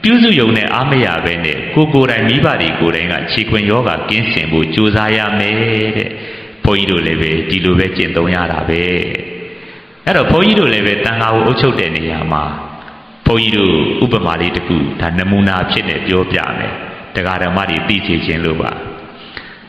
ပြုစုယုံနဲ့အားမရပဲနဲ့ကိုကိုယ်တိုင်မိဘတွေကိုယ်တိုင်ကခြေခွင်ယောဂကင်းစင်ဖို့ကြိုးစားရမယ်တဲ့ဘုန်းကြီးတို့လည်းပဲဒီလိုပဲကျင့်သုံးရတာပဲအဲ့တော့ဘုန်းကြီးတို့လည်းပဲတန်ခါကိုအုပ်ချုပ်တဲ့နေရာမှာဘုန်းကြီးတို့ဥပမာလေးတစ်ခုဒါနမူနာဖြစ်နေပြောပြမယ်တရားဓမ္မတွေသိချခြင်းလို့ပါ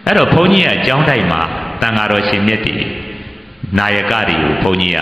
အဲ့တော့ဘုန်းကြီးကအကြောင်းတိုက်မှာတန်ခါတော်ရှင်မြတ်တီနာယကတွေကိုဘုန်းကြီးက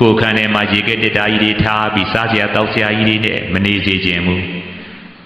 ကိုယ်ခန္ဓာမှာရေကဲတက်တာကြီးတွေထားပြီးစားစရာတောက်စရာကြီးတွေနဲ့မနေစေခြင်းဘူး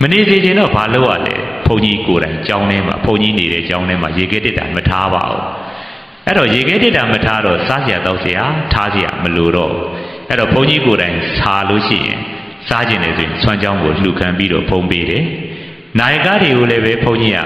မနေစေခြင်းတော့ဘာလို့ ਆ လဲဘုန်းကြီးကိုယ်တိုင်ကြောင်းထဲမှာဘုန်းကြီးနေတဲ့ကြောင်းထဲမှာရေကဲတက်တာမထားပါဘူးအဲ့တော့ရေခဲတက်တာမထားတော့စားစရာတောက်စရာထားစရာမလိုတော့အဲ့တော့ဘုန်းကြီးကိုယ်တိုင်စားလို့ရှိရင်စားကျင်တယ်ဆိုရင်ဆွမ်းကြောင်းကိုလှူခံပြီးတော့ဖုံးပေးတယ်။နိုင်ကားတွေကိုလည်းပဲဘုန်းကြီးက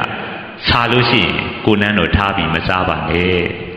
စားလို့ရှိရင်ကိုနန်းတော့ထားပြီးမစားပါနဲ့။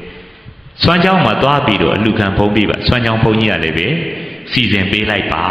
ဆွမ်းကြောင်းမှာသွားပြီးတော့အလှခံဖုံးပေးပါဆွမ်းကြောင်းဘုန်းကြီးကလည်းပဲစီစဉ်ပေးလိုက်ပါ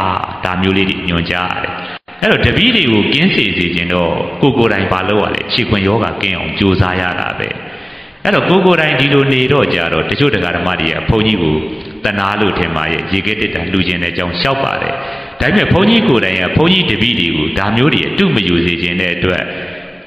ဒါမျိုးလေးတွေညွှန်ကြားရတယ်။အဲ့တော့တပည့်တွေကိုကင်းစေစေခြင်းတော့ကိုကိုယ်တိုင်ပါလို့ရလေခြေခွင်ယောဂကင်းအောင်ကြိုးစားရတာပဲ။အဲ့တော့ကိုကိုတိုင်းဒီလိုနေတော့ကြတော့တချို့တရားဓမ္မတွေကဘုန်းကြီးကိုတနာလို့ထင်ပါရဲ့ရေခဲတက်တာလူကျင်တဲ့အကြောင်းလျှောက်ပါတယ်ဒါပေမဲ့ဘုန်းကြီးကိုယ်တိုင်ကဘုန်းကြီးတပည့်တွေကိုဒါမျိုးတွေအတုမယူစေခြင်းတဲ့အတွက်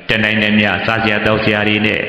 တနိုင်နဲ့မြစားစရာတောက်စရာတွေနဲ့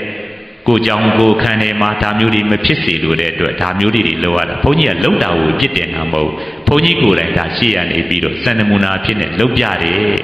ကိုကြောင်ကိုခံနေမှာဒါမျိုးတွေမဖြစ်စေလို့တဲ့အတွက်ဒါမျိုးတွေတွေလောက်ရတာဘုန်းကြီးကလုံတာကိုပြစ်တင်တာမဟုတ်ဘုန်းကြီးကိုယ်တိုင်ဒါရှေ့ရနေပြီးတော့စံနမူနာဖြစ်နေလုံပြတယ်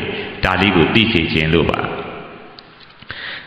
ဒါလေးကိုသိစေခြင်းလို့ပါ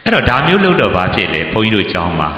အဲ့တော့ဒါမျိုးလုပ်တော့ဘာဖြစ်လဲဘုန်းကြီးတို့ကျောင်းမှာ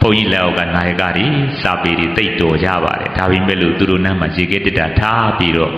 ဘုန်းကြီးလက်အောက်ကနာယကတွေစာပေတွေတိတ်တော်ကြပါတယ်ဒါပေမဲ့လို့သူတို့နန်းမှာရေခဲတက်တာထားပြီးတော့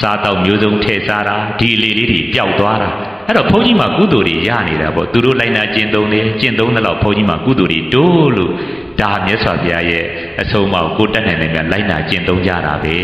စားတော့မျိုးစုံထည့်စားတာဒီလေလေးတွေပျောက်သွားတာအဲ့တော့ဘုန်းကြီးမှာကုသိုလ်တွေရနေတာပေါ့သူတို့လိုက်နာကျင့်သုံးတယ်ကျင့်သုံးတဲ့လောက်ဘုန်းကြီးမှာကုသိုလ်တွေတိုးလို့ဒါမြတ်စွာဘုရားရဲ့အဆုံးအမကိုတက်နိုင်တယ်များလိုက်နာကျင့်သုံးကြတာပဲ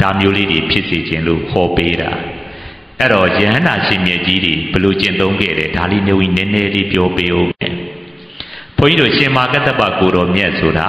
ဒါမျိုးလေးတွေဖြစ်စေခြင်းလို့ဟောပေးတာအဲ့တော့ယဟန္တာရှင်မြတ်ကြီးတွေဘလို့ကျင့်သုံးခဲ့တယ်ဒါလေးမျိုးကြီးနည်းနည်းလေးပြောပေးဦးမယ်ဘုန်းကြီးတို့ရှင်မာကတ္တပကိုတော်မြတ်ဆိုတာ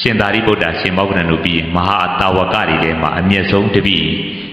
ရှင်သာရိပုတ္တရှင်မောဂလန်တို့ပြီးမဟာတာဝကတွေထဲမှာအမျက်ဆုံးတပည့်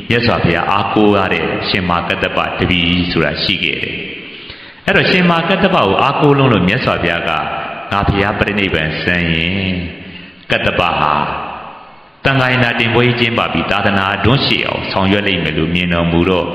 မြတ်စွာဘုရားအားကိုးရတဲ့ရှင်မာကတ္တပတပည့်ဆိုတာရှိခဲ့တယ်အဲ့တော့ရှင်မာကတ္တပကိုအားကိုးလုံးလို့မြတ်စွာဘုရားကငါဘုရားပြိဋိဘံစံရင်ကတ္တပဟာတန်ခိုင်နာတင်ပွဲကျင်းပပြီးသာသနာအတွန်းရှိအောင်ဆောင်ရွက်လိမ့်မယ်လို့မြင်တော်မူတော့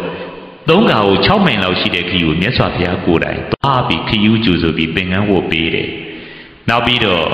သုံးကာကို6မိုင်လောက်ရှိတဲ့ခီးကိုမြတ်စွာဘုရားကိုယ်တိုင်သွားပြီးခီးယူကျူဆိုပြီးသင်္ကန်းဝတ်ပေးတယ်။နောက်ပြီးတော့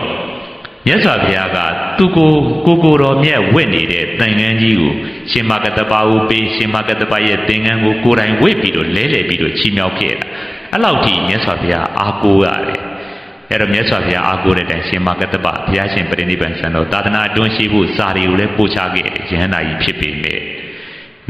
မြတ်စွာဘုရားကသူကိုကိုကိုတော်မြတ်ဝတ်နေတဲ့သင်္ကန်းကြီးကိုရှင်မကတပါကိုပေးရှင်မကတပါရဲ့သင်္ကန်းကိုကိုယ်တိုင်ဝတ်ပြီးတော့လဲလှယ်ပြီးတော့ချီးမြှောက်ခဲ့တာ။အဲ့လောက်ထိမြတ်စွာဘုရားအားကိုးရတယ်။အဲ့တော့မြတ်စွာဘုရားအားကိုးတဲ့တိုင်ရှင်မကတ္တပဘုရားရှင်ပြိဋိဘံစံတော်သာသနာအတွန်းရှိဖို့စာတွေကိုလည်းပို့ချခဲ့တယ်ယဟန္တာကြီးဖြစ်ပေမဲ့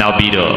နောက်ပြီးတော့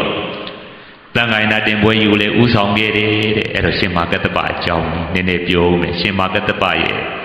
တန်ခိုင်နာတင်ပွဲကြီးကိုလည်းဥဆောင်ခဲ့တယ်တဲ့အဲ့တော့ရှင်မကတ္တပအကြောင်းနည်းနည်းပြောဦးမယ်ရှင်မကတ္တပရဲ့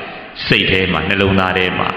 စိတ်ထဲမှာနှလုံးသားထဲမှာ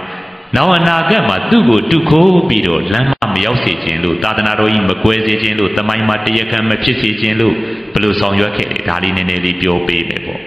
နောက်အနာဂတ်မှာသူ့ကိုတုခိုးပြီးတော့လမ်းမမရောက်စေခြင်းလို့သာသနာတော်ကြီးမကွဲစေခြင်းလို့တမိုင်းမှာတရခံမဖြစ်စေခြင်းလို့ဘယ်လိုဆောင်ရွက်ခဲ့လဲဒါလေးနည်းနည်းလေးပြောပေးမယ်ပေါ့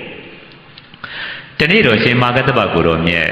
တနေ့တော့ရှင်မာကတ္တပကိုတော်မြတ်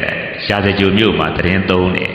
ရာဇဂျိုမြို့မှာတရင်သုံးတယ်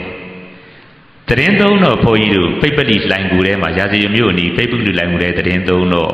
တရင်သုံးတော့ဘုန်းကြီးတို့ပိပ္ပလိလိုင်ကူထဲမှာရာဇဂျိုမြို့နီပိပ္ပလိလိုင်ကူထဲတရင်သုံးတော့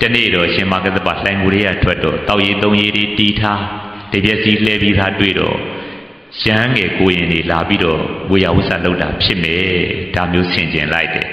တနေ့တော့ရှင်မာကတ္တပလိုင်ကူတွေကထွက်တော့တောက်ရည်သုံးရည်တွေတီးထား တပြက်စီလှဲပြီးသားတွေ့တော့ရဟန်းငယ်ကိုရင်တွေလာပြီးတော့ဝေယဝဆလောက်တာဖြစ်မယ်ဒါမျိုးဆင်ကျင်လိုက်တယ်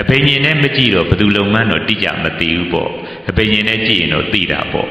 အဖေရင်နဲ့မကြည့်တော့ဘယ်သူလုံမှန်းတော့တိကျမသိဘူးပေါ့အဖေရင်နဲ့ကြည့်ရင်တော့သိတာပေါ့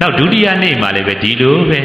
နောက်ဒုတိယနေ့မှာလည်းပဲဒီလိုပဲ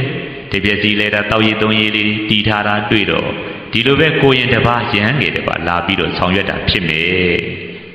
တပြက်စီလဲတာတောက်ရည်သုံးရည်လေးတီထားတာတွေ့တော့ရဒီလိုပဲကိုရင်တစ်ပါးရဟန်းငယ်တစ်ပါးလာပြီးတော့ဆောင်ရွက်တာဖြစ်မယ်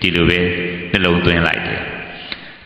ဒီလိုပဲနှလုံးသွင်းလိုက်တယ်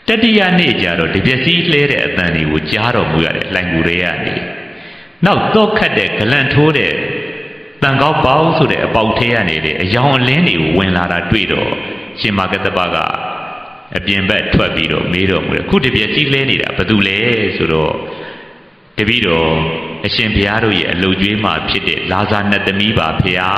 တတိယနေ့ကျတော့တပြက်စီးလှဲတဲ့အတန်တွေကိုကြားတော်မူရတယ်လှိုင်ကူတွေကနေနောက်တော့ခတ်တဲ့ဂလန်ထိုးတဲ့တန်ကောက်ပေါင်းဆိုတဲ့အပေါက်ထဲကနေလေအယောင်အလင်းတွေကိုဝင်လာတာတွေ့တော့ရှင်မာကတပကအပြင်ဘက်ထွက်ပြီးတော့မေးတော်မူတယ်ခုတပြက်စီးလဲနေတာဘာတူလဲဆိုတော့တပည့်တော်အရှင်ဘုရားတို့ရဲ့အလုတ်ကျွေးမှဖြစ်တဲ့လာဇာနတ်သမီးပါဖေဟာ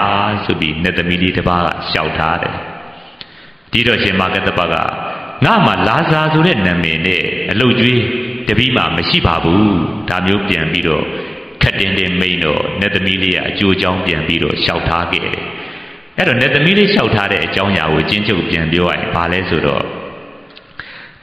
ဆိုပြီးနတ်သမီးလေးတစ်ပါးကလျှောက်ထားတယ်ဒီတော့ရှင်မာကတပက ငါမှလာဇာဆိုတဲ့နာမည်နဲ့အလုတ်ကျွေးတပည့်မှမရှိပါဘူးဒါမျိုးပြန်ပြီးတော့ခက်တင်တင်မိန်တော့နတ်သမီးလေးကအကျိုးကြောင်းပြန်ပြီးတော့လျှောက်ထားခဲ့တယ်အဲ့တော့နတ်သမီးလေးလျှောက်ထားတဲ့အကြောင်းအရာကိုကျင်းချုပ်ပြန်ပြောရရင်ဘာလဲဆိုတော့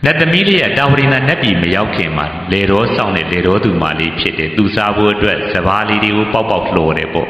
နတ်သမီးလေးကတာဝရိနာနတ်ပြည်မရောက်ခင်မှာလေတော်ဆောင်တဲ့လေတော်သူမလေးဖြစ်တယ်သူစားဖို့အတွက်စပားလေးတွေကိုပေါက်ပေါက်လှော်တယ်ပေါ့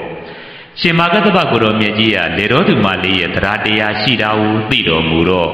ရှင်မာကတ္တပကိုတော်မြတ်ကြီးကလေတော်သူမလေးရဲ့တရားတရားရှိတာကိုသိတော်မူတော့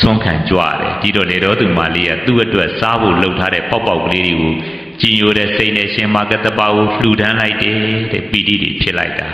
ဆုံးခံကြွတယ်ဒီတော့လေတော်သူမလေးကသူ့အတွက်စားဖို့လှုပ်ထားတဲ့ပေါက်ပေါက်ကလေးတွေကိုကြည်ညိုတဲ့စိတ်နဲ့ရှင်မာကတ္တပကိုလှူဒန်းလိုက်တယ်တဲ့ပီတိတွေဖြစ်လိုက်တာ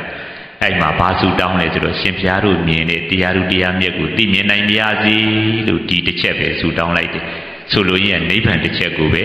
အဲ့မှာဘာစုတောင်းလဲဆိုတော့ရှင်ဖျားတို့မြင်တဲ့တရားသူတရားမြတ်ကိုသိမြင်နိုင်ပါစေလို့ဒီတစ်ချက်ပဲစုတောင်းလိုက်တယ်ဆိုလိုရင်နိဗ္ဗာန်တစ်ချက်ကိုပဲ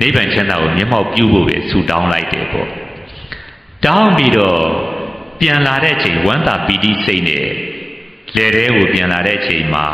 နိဗ္ဗာန်ချမ်းသာကိုမျက်မှောက်ပြုဖို့ပဲစုတောင်းလိုက်တယ်ပေါ့တောင်းပြီးတော့ပြန်လာတဲ့ချိန်ဝမ်းသာပီတိစိတ်နဲ့လေထဲကိုပြန်လာတဲ့ချိန်မှာ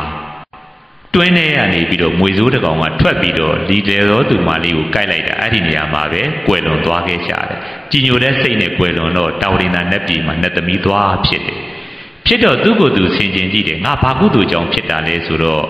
တွင်းထဲကနေပြီးတော့မွေစိုးတကောင်ကထွက်ပြီးတော့ဒီလေသောသူမလေးကိုကိုက်လိုက်တာအဲ့ဒီနေရာမှာပဲကွယ်လွန်သွားခဲ့ကြတယ်။ကြည်ညိုတဲ့စိတ်နဲ့ကွယ်လွန်တော့တာဝရိနာနတ်ပြည်မှာနတ်သမီးသွားဖြစ်တယ်။ဖြစ်တော့သူ့ကိုယ်သူဆင်ခြင်ကြည့်တယ်ငါဘာကုသိုလ်ကြောင့်ဖြစ်တာလဲဆိုတော့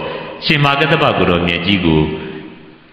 ရှင်မာကတ္တပကိုတော်မြတ်ကြီးကို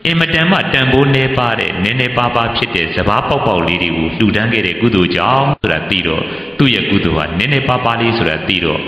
အင်မတန်မှတန်ဖိုးနေပါတဲ့နည်းနည်းပါးပါးဖြစ်တဲ့စဘာပေါက်ပေါက်လေးတွေကိုလှူဒန်းခဲ့တဲ့ကုသိုလ်ကြောင့်ဆိုတာသိတော့သူ့ရဲ့ကုသိုလ်ဟာနည်းနည်းပါးပါးလေးဆိုတာသိတော့ဩ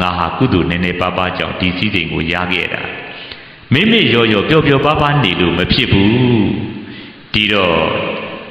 ငါဟာကုသိုလ်နည်းနည်းပါးပါးကြောင့်ဒီစည်းစိမ်ကိုရခဲ့တာမိမိရော်ရော်ပျော်ပျော်ပါးပါးနေလို့မဖြစ်ဘူးဒီတော့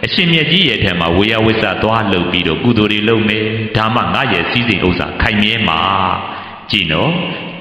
အရှင်မြတ်ကြီးရဲ့ထဲမှာဝေယဝိဆသွားလုပ်ပြီးတော့ကုသိုလ်တွေလုပ်မယ်ဒါမှငါရဲ့စည်းစိမ်ဥစ္စာခိုင်မြဲမှာကြည်နော်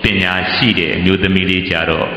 ပညာရှိတဲ့အမျိုးသမီးလေးကြတော့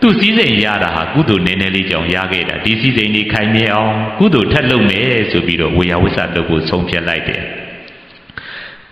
သူစည်းစိမ်ရတာဟာကုသိုလ်နည်းနည်းလေးကြောင့်ရခဲ့တာဒီစည်းစိမ်လေးခိုင်မြဲအောင်ကုသိုလ်ထက်လုပ်မယ်ဆိုပြီးတော့ဝေယဝိဆလုပ်ဖို့ဆုံးဖြတ်လိုက်တယ်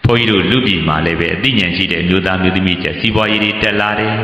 ဘုန်းကြီးတို့လူပြည်မှာလည်းပဲအသိဉာဏ်ရှိတဲ့မျိုးသားမျိုးသမီးကျစီးပွားရေးတွေတက်လာတယ်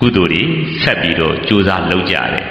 ကုသိုလ်တွေဆက်ပြီးတော့ကြိုးစားလုပ်ကြတယ်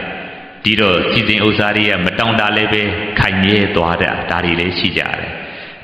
ဒီတော့စီစဉ်ဥစ္စာတွေကမတောင်းတလည်းပဲခိုင်မြဲသွားတာဒါတွေလည်းရှိကြတယ်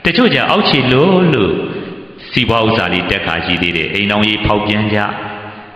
တချို့ကျအောက်ခြေလို့လို့စီးပွားဥစ္စာတွေတက်ခါရှိသေးတယ်အိမ်တော်ကြီးဖောက်ပြန်ကြ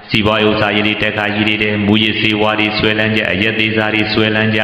စီးပွားဥစ္စာကြီးတွေတက်ခါရှိသေးတယ်မူရည်စေဝါတွေဆွဲလန်းကြအရက်သေးစားတွေဆွဲလန်းကြ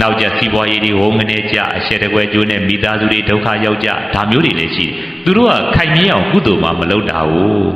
နောက်ကျစီးပွားရေးတွေဝုန်းကနေကြအရှက်တကွဲကျိုးနဲ့မိသားစုတွေဒုက္ခရောက်ကြဒါမျိုးတွေလည်းရှိတယ် သူတို့ကခိုင်မြဲအောင်ကုသိုလ်မှမလုပ်တာဘူး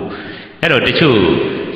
အဲ့တော့တချို့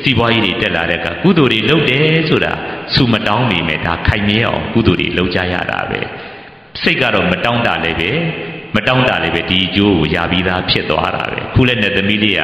စီးပွားရေးတွေတက်လာတဲ့အခါကုသိုလ်တွေလုပ်တယ်ဆိုတာစူမတောင်းနေမယ်ဒါခိုင်မြဲအောင်ကုသိုလ်တွေလုပ်ကြရတာပဲစိတ်ကတော့မတောင်းတာလည်းပဲမတောင်းတာလည်းပဲဒီအကျိုးကိုရပြီးသားဖြစ်သွားတာပဲခုလည်းနဲ့သမီးလေးက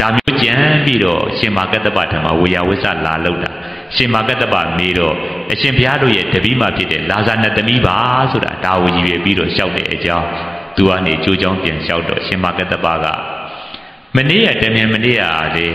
ဒါမျိုးကြံပြီးတော့ရှင်မာကတ္တပထံမှာဝေယဝိဆလာလောက်တာရှင်မာကတ္တပမေးတော့အရှင်ဘုရားတို့ရဲ့တပည့်မှဖြစ်တဲ့လာဇာနသမီးပါဆိုတာဒါဝကြီးပဲပြီးတော့လျှောက်တဲ့အကြောင်း သူကနေကြိုးကြောင်းပြန်လျှောက်တော့ရှင်မာကတ္တပကမနေ့ကတမန်မနေ့ကလေ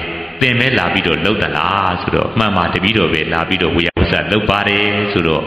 သင်ပဲလာပြီးတော့လှုပ်သလားဆိုတော့မှန်ပါတပည့်တော်ပဲလာပြီးတော့ဝေယဝိဆလှုပ်ပါတယ်ဆိုတော့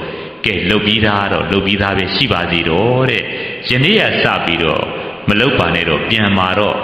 ကဲလှုပ်ပြီးသားတော့လှုပ်ပြီးသားပဲရှိပါသေးတော့တဲ့ယနေ့ကစပြီးတော့မလှုပ်ပါနဲ့တော့ပြန်มาတော့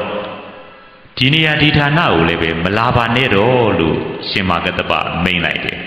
ဒီနေရာဒီဌာနကိုလည်းပဲမလာပါနဲ့တော့လို့ရှင်မာကတ္တပမိန်လိုက်တယ်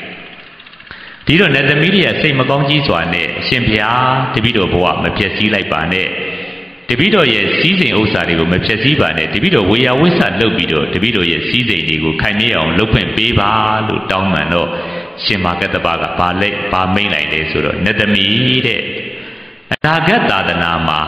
ဒီတော့နတ်သမီးတွေကစိတ်မကောင်းကြီးစွာနဲ့အရှင်ဘုရားတပည့်တော်ဘဝမပြည့်စည်လိုက်ပါနဲ့ တပည့်တော်ရဲ့စီးစိမ်ဥစ္စာတွေကိုမပြည့်စည်ပါနဲ့တပည့်တော်ဝေယဝိဆလုပ်ပြီးတော့တပည့်တော်ရဲ့စီးစိမ်တွေကိုခိုင်မြဲအောင်လုပ်ခွင့်ပေးပါလို့တောင်းပန်တော့ရှင်မာကတ္တပကဘာလိုက်ဘာမိန်လိုက်လဲဆိုတော့နတ်သမီးတဲ့အနာဂတ်သာသနာမှာ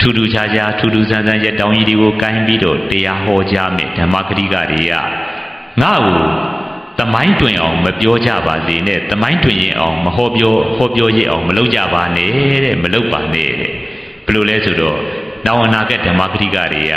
ထူးထူးခြားခြားထူးထူးဆန်းဆန်းရဲ့တောင်းကြီးတွေကိုကိုင်းပြီးတော့တရားဟောကြားမယ်ဓမ္မဂရိကတွေကငါ့ကိုတမိုင်းတွင်အောင်မပြောကြပါစေနဲ့တမိုင်းတွင်ရင်အောင်မဟောပြောဟောပြောရအောင်မလုပ်ကြပါနဲ့တဲ့မလုပ်ပါနဲ့တဲ့ ဘယ်လိုလဲဆိုတော့နောင်အနာဂတ်ဓမ္မဂရိကတွေက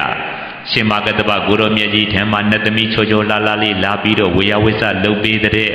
ရှင်မာကတ္တပကိုရောမြတ်ကြီးဓမ္မနတ်သမီးချောချောလာလာလေးလာပြီးတော့ဝေယဝိဆလှုပ်ပေးတဲ့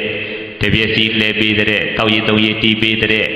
တပြည့်စီလဲပေးတဲ့တောက်ရည်တုံးရည်တီးပေးတဲ့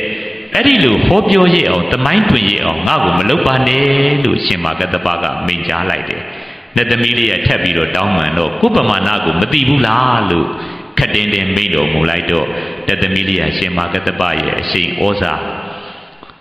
အဲ့ဒီလိုဟောပြောရအောင်တမိုင်းတွင်ရအောင်ငါ့ကိုမလုပ်ပါနဲ့လို့ရှင်မာကတ္တပကမိန့်ကြားလိုက်တယ်။နတ်သမီးလေးကထက်ပြီးတော့တောင်းပန်တော့ကုပမာနာကိုမသိဘူးလားလို့ခက်တင်းတင်းမိန့်တော်မူလိုက်တော့တသမီးလေးကရှင်မာကတ္တပရဲ့အရှိန်ဩဇာ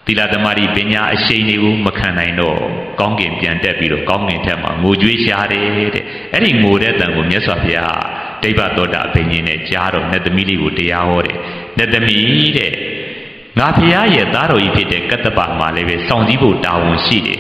သီလသမารိပညာအရှိန်တွေကိုမခံနိုင်တော့ကောင်းကင်ပြန်တက်ပြီးတော့ကောင်းကင်ထက်မှာငိုကြွေးရှားတယ်တဲ့အဲ့ဒီငိုတဲ့တန်ကိုမြတ်စွာဘုရားဒိဗ္ဗသောတာဘိညာဉ်နဲ့ကြားတော့နတ်သမီးလေးကိုတရားဟောတယ်နတ်သမီးတဲ့ငါဘုရားရဲ့သားတော်ကြီးဖြစ်တဲ့ကတ္တပမှာလည်းပဲစောင့်စည်းဖို့တာဝန်ရှိတယ်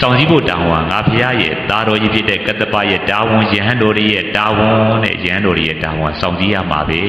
ဆောင်စည်းဖို့တာဝန်ငါဖရာရဲ့သားတော်ကြီးဖြစ်တဲ့ကတ္တပရဲ့တာဝန်ယဟန်တော်ရဲ့တာဝန်နဲ့ယဟန်တော်ရဲ့တာဝန်ဆောင်စည်းရမှာပဲ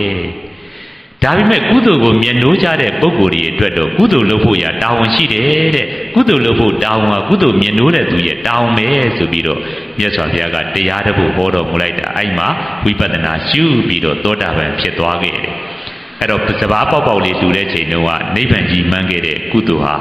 ဒါပေမဲ့ကုသိုလ်ကိုမျက်နှိုးကြတဲ့ပုဂ္ဂိုလ်တွေအတွက်တော့ကုသိုလ်လုပ်ဖို့ရတာဝန်ရှိတယ်တဲ့ကုသိုလ်လုပ်ဖို့တာဝန်ကကုသိုလ်မျက်နှိုးတဲ့သူရဲ့တာဝန်ပဲဆိုပြီးတော့မြတ်စွာဘုရားကတရားတဖို့ဟောတော်မူလိုက်တာအဲ့မှာဝိပဿနာရှုပြီးတော့သောတာပန်ဖြစ်သွားခဲ့တယ်အဲ့တော့စဘာပေါက်ပေါက်လေးတူတဲ့ချိန်တုန်းကနိဗ္ဗာန်ကြီးမှန်းခဲ့တဲ့ကုသိုလ်ဟာ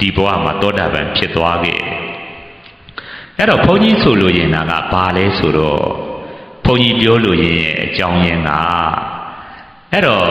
ဒီဘဝမှာသောတာပန်ဖြစ်သွားခဲ့တယ်အဲ့တော့ဘုန်းကြီးဆိုလိုရင်ကဘာလဲဆိုတော့ဘုန်းကြီးပြောလို့ရင်ရဲ့အကြောင်းရင်းက အဲ့တော့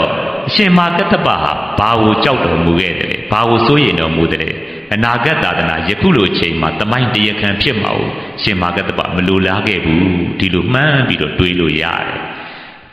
အရှင်မာကတ္တပဟာဘာကိုကြောက်တော်မူခဲ့တယ်ဘာကိုစိုးရိမ်တော်မူတယ်အနာဂတ်သာသနာယခုလိုချိန်မှာတမိုင်းတရခံဖြစ်မှာကိုရှင်မာကတ္တပမလိုလားခဲ့ဘူးဒီလိုမှန်းပြီးတော့တွေးလို့ရတယ်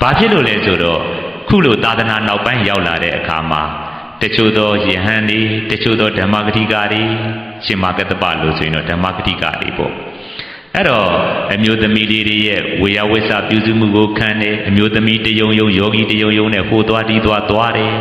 ဘာဖြစ်လို့လဲဆိုတော့ခုလိုသာသနာနောက်ပိုင်းရောက်လာတဲ့အခါမှာတချို့သောယဟန်တွေတချို့သောဓမ္မဂတိကာတွေရှင်မာကတ္တပလို့ဆိုရင်တော့ဓမ္မဂတိကာတွေပေါ့ အဲ့တော့အမျိုးသမီးလေးတွေရဲ့ဝေယဝိဆပြုစုမှုကိုခံတယ်အမျိုးသမီးတယုံယုံယောဂီတယုံယုံနဲ့ဟိုသွားဒီသွားသွားတယ်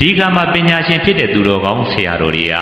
ဒီကမှာပညာရှင်ဖြစ်တဲ့သူတော်ကောင်းဆရာတော်တွေက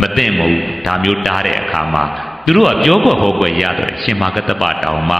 မသိမဟုတ်ဒါမျိုးတားတဲ့အခါမှာသူတို့ကပြောကွက်ဟောကွက်ရတယ်ရှင်မာကတ္တပတောင်မှ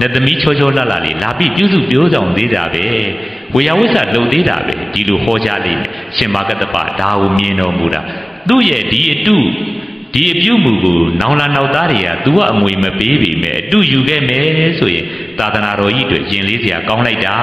နဲ့သမီးချောချောလှလှလေးလာပြီးပြုစုပြောဆောင်သေးတာပဲဝေယဝိဆလုံသေးတာပဲဒီလိုဟောကြားလိမ့်မယ်ရှင်မာကတ္တပဒါကိုမြင်တော်မူတာသူ့ရဲ့ဒီအတု ဒီအပြုမှုကိုနောင်လာနောက်သားတွေကသူကအမွေမပေးပေမဲ့အတူယူခဲ့မယ်ဆိုရင်သာသနာတော်ကြီးအတွက်ယင်လေးစရာကောင်းလိုက်တာ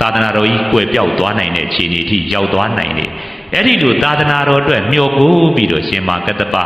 သာသနာတော်ကြီးကွယ်ပြောက်သွားနိုင်တဲ့အခြေအနေထိရောက်သွားနိုင်တယ်အဲ့ဒီလိုသာသနာတော်အတွက်မျှော်ကိုပြီးတော့ရှင်မာကတ္တပဟာ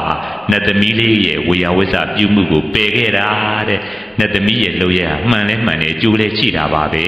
နတ်သမီးလေးရဲ့ဝေယဝိဆပြုမှုကိုပယ်ခဲ့တာတဲ့နတ်သမီးရဲ့လုပ်ရမှန်လဲမှန်တယ်ကြိုးလဲရှိတာပါပဲ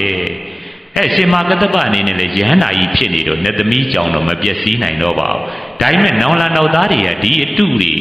အဲရှင်မာကတ္တပအနေနဲ့လည်းယဟန္တာကြီးဖြစ်နေတော့နတ်သမီးကြောင့်တော့မပြည့်စည်နိုင်တော့ပါဘူးဒါပေမဲ့နောင်လာနောက်သားတွေကဒီအတုတွေ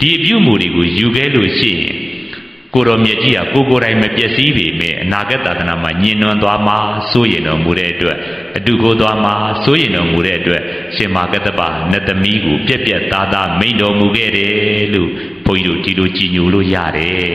ဒီအပြုမှုတွေကိုယူခဲ့လို့ရှိရင်ကိုတော်မြတ်ကြီးကကိုကိုယ်တိုင်မပျက်စီးပေမဲ့အနာဂတ်သာသနာမှာညင်နွမ်းသွားမှာစိုးရင်တော်မူတဲ့အတွက်အတူကိုသွားမှာစိုးရင်တော်မူတဲ့အတွက်ရှင်မာကတ္တပနတ်သမီးကိုပြက်ပြက်သားသားမိန်တော်မူခဲ့တယ်လို့ဘုန်းကြီးတို့ဒီလိုကြည်ညိုလို့ရတယ်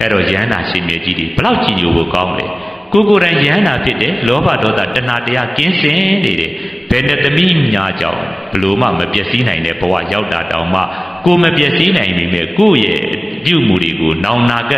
အဲ့တော့ယန္တာရှင်မြတ်ကြီးတွေဘလောက်ကြည်ညိုဖို့ကောင်းလဲ ကိုကိုယ်တိုင်ယန္တာဖြစ်တယ်လောဘဒေါသတဏှာတရားကင်းစင်နေတယ်ဘယ်နဲ့သမီးညာကြောင့်ဘလို့မှမပျက်စီးနိုင်တဲ့ဘဝရောက်တာတောင်မှကိုမပျက်စီးနိုင်ပြီမဲ့ကိုယ့်ရဲ့ပြုမှုတွေကိုနောင်နာက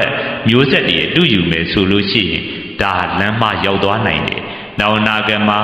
မျိုးဆက်တွေအတူယူမယ်ဆိုလို့ရှိရင်ဒါလမ်းမရောက်သွားနိုင်တယ်။နောင်နာကမှာ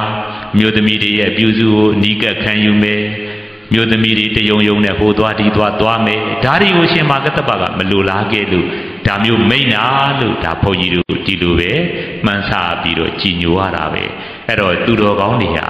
မျိုးသမီးတွေရဲ့ပြုစုကိုနီးကပ်ခံယူမယ်။မျိုးသမီးတွေတယုံယုံနဲ့ဟိုသွားဒီသွားသွားမယ်။ဒါတွေကိုရှင်မာကတ္တပကမလိုလားခဲ့လို့ ဒါမျိုးမိန်နာလို့ဒါဘုန်းကြီးတို့ဒီလိုပဲမှန်းဆပြီးတော့ကြည်ညိုရတာပဲ။အဲ့တော့သူတော်ကောင်းတွေဟာ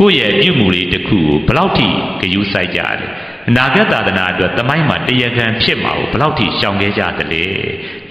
ကိုယ့်ရဲ့ပြုမှုလေးတစ်ခုကိုဘလောက်ထိဂယုစိုက်ကြတယ်အနာဂတ်သာသနာအတွက်တမိုင်းမှာတရားခံဖြစ်မှာကိုဘလောက်ထိရှောင်ခဲ့ကြသလဲ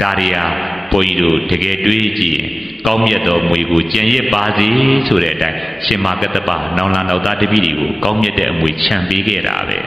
ဒါတွေဟာဘုန်းကြီးတို့တကယ်တွေးကြည့်ရင်ကောင်းမြတ်တော်မွေကိုကြံရစ်ပါစေဆိုတဲ့အတိုင်းရှင်မာကတ္တပနောင်လာနောက်သားတပည့်တွေကိုကောင်းမြတ်တဲ့အမွေခြံပေးခဲ့တာပဲ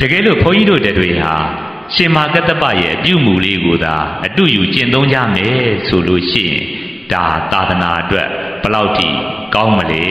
တကယ်လို့ဘုန်းကြီးတို့တတွေဟာ ရှင်မာကတ္တပရဲ့အပြုမှုလေးကိုသာအတူယူကျင့်သုံးကြမယ်ဆိုလို့ရှိရင်ဒါသာသနာအတွက်ဘလောက်ထိကောင်းမလဲ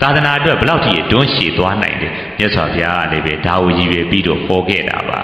သာသနာအတွက်ဘလောက်ထိအတွန်းရှည်သွားနိုင်တယ်မြတ်စွာဘုရားကလည်းပဲဒါကိုရည်ပဲပြီးတော့ပေါ်ခဲ့တာပါ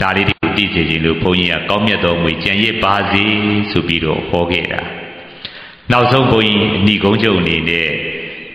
ဒါလေးတွေကိုသိစေခြင်းလို့ဘုန်းကြီးကကောင်းမြတ်တော်မူကြံရစ်ပါစေဆိုပြီးတော့ဟောခဲ့တာနောက်ဆုံးဘုန်းကြီးအဏိကုံးချုပ်အနေနဲ့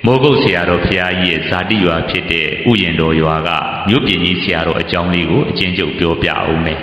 မိုးကုတ်ဆရာတော်ဘုရားကြီးရဲ့ဇာတိရွာဖြစ်တဲ့ဥယျင်တော်ရွာကမြို့ပြင်ကြီးဆရာတော်အကြောင်းလေးကိုအချင်းချုပ်ပြောပြအောင်မယ်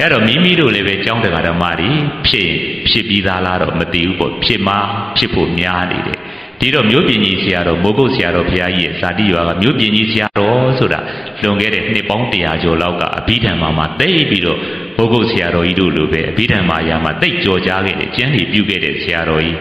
အဲ့တော့မိမိတို့လည်းပဲကျောင်းတရားဓမ္မတွေဖြစ်ဖြစ်ပြီးသားလားတော့မသိဘူးပေါ့ဖြစ်မှဖြစ်ဖို့များနေတယ်ဒီတော့မြို့ပြင်ကြီးဆရာတော်မိုးကုတ်ဆရာတော်ဘုရားကြီးရဲ့ဇာတိရွာကမြို့ပြင်ကြီးဆရာတော်ဆိုတာလွန်ခဲ့တဲ့နှစ်ပေါင်း100ကျော်လောက်ကအဘိဓမ္မာမှာတိတ်ပြီးတော့မိုးကုတ်ဆရာတော်ကြီးတို့လိုပဲအဘိဓမ္မာရာမှာတိတ်ကြော်ကြားခဲ့တယ်ကျမ်းတွေပြုခဲ့တဲ့ဆရာတော်ကြီး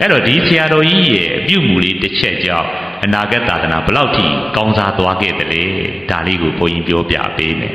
အဲ့တော့ဒီဆရာတော်ကြီးရဲ့အပြုမူလေးတစ်ချက်ကြောင့်အနာဂတ်သာသနာဘလောက်ထိကောင်းစားသွားခဲ့တယ်လေဒါလေးကိုဘုန်းကြီးပြောပြပေးမယ်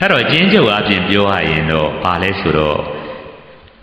အဲ့တော့ကျင်းချုပ်အပြင်ပြောရရင်တော့ဘာလဲဆိုတော့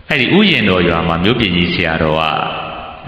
အဲ့ဒီဥယျင်တော်ရွာမှာမြို့ပြင်ကြီးဆရာတော်က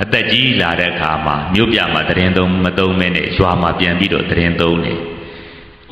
အသက်ကြီးလာတဲ့အခါမှာမြို့ပြမှာတရင်သုံးမသုံးမဲနဲ့ရွာမှာပြန်ပြီးတော့တရင်သုံးတယ်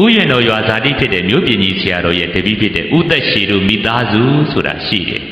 ဥယျာဉ်တော်ရွာဇာတိဖြစ်တဲ့မြို့ပြင်ကြီးဆရာတော်ရဲ့တပည့်ဖြစ်တဲ့ဥသက်ရှိတို့မိသားစုဆိုတာရှိတယ်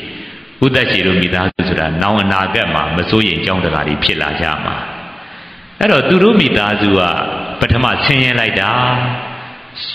ဥသက်ရှိတို့မိသားစုဆိုတာနောင်အနာဂတ်မှာမစိုးရင်ကြောင်းတကားတွေဖြစ်လာကြမှာအဲ့တော့သူတို့မိသားစုကပထမဆင်းရဲလိုက်တာ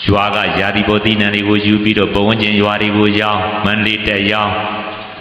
ရွာကယာတိဘောတိနံတွေကိုယူပြီးတော့ဘဝန်းကျင်ရွာတွေကိုရောက်မန္တလေးတက်ရောက်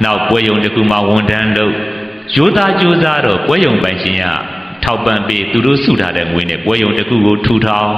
နောက်ပွဲရုံတစ်ခုမှဝန်ထမ်းလုပ်ကြိုးစားကြိုးစားတော့ပွဲရုံပိုင်ရှင်ကထောက်ပံ့ပေးသူတို့စုထားတဲ့ငွေနဲ့ပွဲရုံတစ်ခုကိုထူထောင်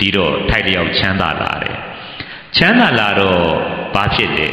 ဒီတော့ထိုက်လျောက်ချမ်းသာလာတယ်ချမ်းသာလာတော့ဘာဖြစ်လဲ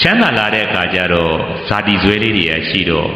ချမ်းသာလာတဲ့အခါကျတော့ဇာတိဇွဲလေးတွေရှိတော့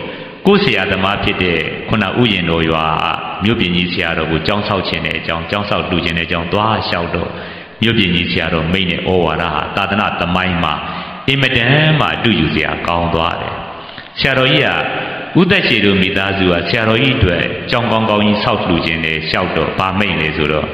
ကိုယ်ဆရာသမားဖြစ်တဲ့ခုနဥယျင်တော်ရွာမြို့ပြင်ကြီးဆရာတော်ကိုကြောင်းဆောက်ခြင်းတဲ့အကြောင်းကြောင်းဆောက်တူခြင်းတဲ့အကြောင်းသွားလျှောက်တော့မြို့ပြင်ကြီးဆရာတော်မိတ်နဲ့ဩဝါဒဟာသာသနာသမိုင်းမှာအင်မတန်မှအတူယူစရာကောင်းသွားတယ်ဆရာတော်ကြီးကဥသက်ရှိတို့မိသားစုကဆရာတော်ကြီးအတွက်ကြောင်းကောင်းကောင်းကြီးဆောက်လှူခြင်းနဲ့လျှောက်တော့ပါမိတ်လေဆိုတော့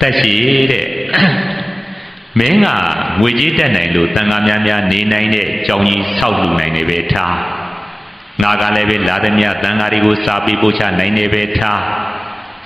တက်ရှိတဲ့ မင်းကငွေကြေးတက်နိုင်လို့တန်ခါများများနေနိုင်တဲ့ကြောင်းကြီးဆောက်လှူနိုင်နေပဲထားငါကလည်းပဲလာသည်မြတန်ခါတွေကိုစာပြီးပို့ချနိုင်နေပဲထား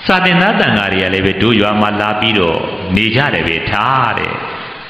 စာတင်သားတန်ခါတွေကလည်းပဲတို့ရွာမှာလာပြီးတော့နေကြတယ်ပဲထားတဲ့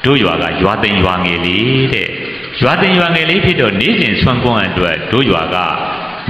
တို့ရွာကရွာသိမ်ရွာငယ်လေးတဲ့ရွာသိမ်ရွာငယ်လေးဖြစ်တော့နေစဉ်ဆွမ်းကွမ်းအတွက်တို့ရွာက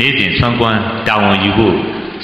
နေစဉ်ဆွမ်းကွမ်းတာဝန်ယူဖို့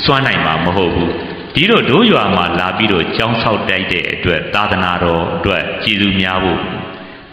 စွမ်းနိုင်မှာမဟုတ်ဘူး ဒီတော့တို့ရွာမှာလာပြီးတော့ကြောင်းဆောက်တိုက်တဲ့အတွက်သာသနာတော်အတွက်ကျေးဇူးများဖို့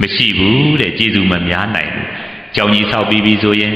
မရှိဘူးတဲ့ကျေးဇူးမများနိုင်ဘူးကြောင်းကြီးဆောက်ပြီးပြီဆိုရင်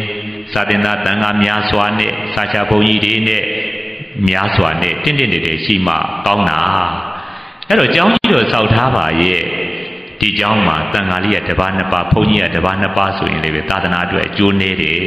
စာတင်သားတန်ခါများစွာနဲ့စာချဘုံကြီးတွေနဲ့များစွာနဲ့တင့်တင့်တည်းရှိမှကောင်းတာအဲ့တော့ကြောင်းကြီးတော့ဆောက်ထားပါရဲ့ဒီเจ้าမှာတန်ခါလေးကတပါးနှစ်ပါးဘုန်းကြီးကတပါးနှစ်ပါးဆိုရင်လည်းပဲသာသနာအတွက်အကျိုးနည်းတယ်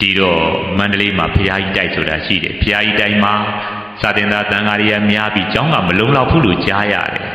ဒီတော့မန္တလေးမှာဘုရားကြီးတိုက်ဆိုတာရှိတယ်ဘုရားကြီးတိုက်မှာ စာတင်သားတန်ဃာရီယာများပြီးကျောင်းကမလုံလောက်ဘူးလို့ကြားရတယ်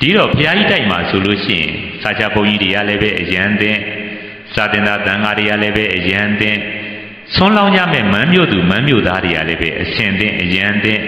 ဒီတော့ဘုရားကြီးတိုက်မှာဆိုလို့ရှိရင်စာချဘုန်းကြီးတွေကလည်းပဲအရန်တင်စာတင်သားတန်ဃာရီယာလည်းပဲအရန်တင်ဆွန်းလောင်းကြမဲ့မန်းမြို့သူမန်းမြို့သားတွေကလည်းပဲအရှင်တင်အရန်တင်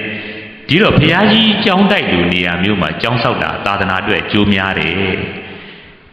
ဒီတော့ဘုရားကြီးကြောင်းတိုက်လူနေရာမျိုးမှာကြောင်းဆောက်တာသာသနာအတွက်ကြိုးများတယ်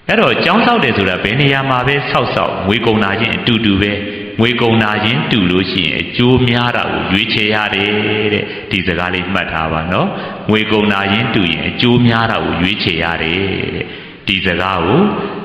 အဲ့တော့ကြောင်းဆောက်တယ်ဆိုတာဘယ်နေရာမှာပဲဆောက်ဆောက်ငွေကုန်တာချင်းအတူတူပဲ ငွေကုန်တာချင်းတူလို့ရှိရင်အကျိုးများတာကိုရွေးချယ်ရတယ်တဲ့ဒီစကားလေးမှတ်ထားပါနော်ငွေကုန်တာချင်းတူရင်အကျိုးများတာကိုရွေးချယ်ရတယ်တဲ့ဒီစကားကို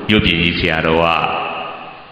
မြို့ပြည်ကြီးဆရာတော်က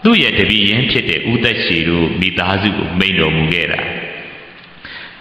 သူ့ရဲ့တပည့်ရင်းဖြစ်တဲ့ဥသက်ရှိတို့မိသားစုကိုမိန်တော်မူခဲ့တာ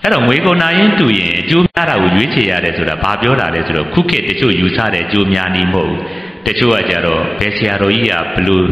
အဲ့တော့ငွေကုန်နာရင်တူရင်အကျိုးများတာကိုရွေးချယ်ရတယ်ဆိုတာဘာပြောတာလဲဆိုတော့ခုခေတ်တချို့ယူဆတဲ့အကျိုးများနေမဟုတ်ဘူးတချို့ကကြတော့ဘယ်ဆရာတော်ကြီးကဘလို့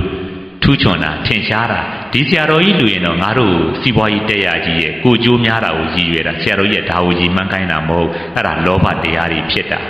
ထူးချွန်တာထင်ရှားတာဒီဆရာတော်ကြီးလူရင်တော့ငါတို့စီးပွားရေးတက်ရကြီးရဲ့ကိုကျိုးများတာကိုရည်ရွယ်တာဆရာတော်ကြီးကဒါဝကြီးမှန်းခိုင်းတာမဟုတ်အဲ့ဒါလောဘတရားတွေဖြစ်တာ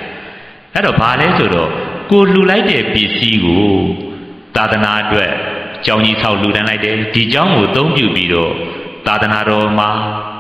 အဲ့တော့ဘာလဲဆိုတော့ကိုလှူလိုက်တဲ့ပစ္စည်းကိုသာသနာအတွက်ကြောင်းကြီးဆောက်လှူဒန်းလိုက်တယ်ဒီကြောင်းကိုအသုံးပြုပြီးတော့သာသနာတော်မှာ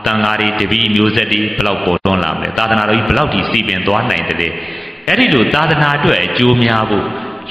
တန်ဃာတွေတပည့်မျိုးဆက်တွေဘလောက်ပေါ်တွန်းလာမလဲသာသနာတော်ကြီးဘလောက်ဒီစီပင်သွားနိုင်တယ်အဲ့ဒီလိုသာသနာအတွက်အကျိုးများဖို့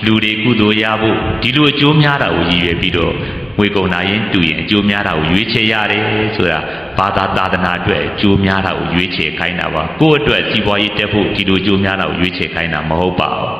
လူတွေကုသိုလ်ရဖို့ဒီလိုအကျိုးများတာကိုရည်ရွယ်ပြီးတော့ဝေကုံနာရင်တူရင်အကျိုးများတာကိုရွေးချယ်ရတယ်ဆိုတာဘာသာသာသနာအတွက်အကျိုးများတာကိုရွေးချယ်ခိုင်းတာပါကိုယ့်အတွက်စီးပွားရေးတက်ဖို့ဒီလိုအကျိုးများတာကိုရွေးချယ်ခိုင်းတာမဟုတ်ပါဘူး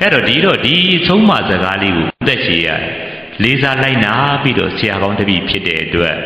အဲ့တော့ဒီတော့ဒီသုံးမစကားလေးကိုသက်ချေရလေးစားလိုက်နာပြီးတော့ဆရာကောင်းတပည့်ဖြစ်တဲ့အတွက်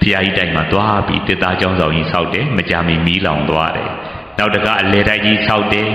ဘုရားကြီးတိုက်မှာသွားပြီးတစ်သားကျောင်းဆောင်ကြီးဆောက်တယ်မကြမီမီးလောင်သွားတယ်နောက်တကအလေတိုက်ကြီးဆောက်တယ်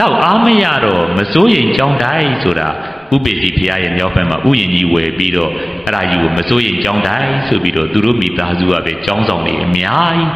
နောက်အားမရတော့မစိုးရိမ်ကျောင်းတိုက်ဆိုတာဥပေစီဘုရားရဲ့မြောက်ဘက်မှာဥယျာဉ်ကြီးဝယ်ပြီးတော့အဲ့ဒါကြီးကိုမစိုးရိမ်ကျောင်းတိုက်ဆိုပြီးတော့သူတို့မိသားစုကပဲကျောင်းဆောင်တွေအများကြီး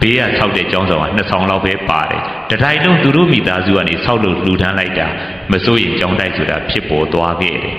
ဘေးကဆောက်တဲ့ကျောင်းဆောင်ကနှစ်ဆောင်လောက်ပဲပါတယ်တတိုင်းလုံးသူတို့မိသားစုကနေဆောက်လို့လှူဒန်းလိုက်တာမစိုးရိမ်ကျောင်းတိုက်ဆိုတာဖြစ်ပေါ်သွားခဲ့တယ်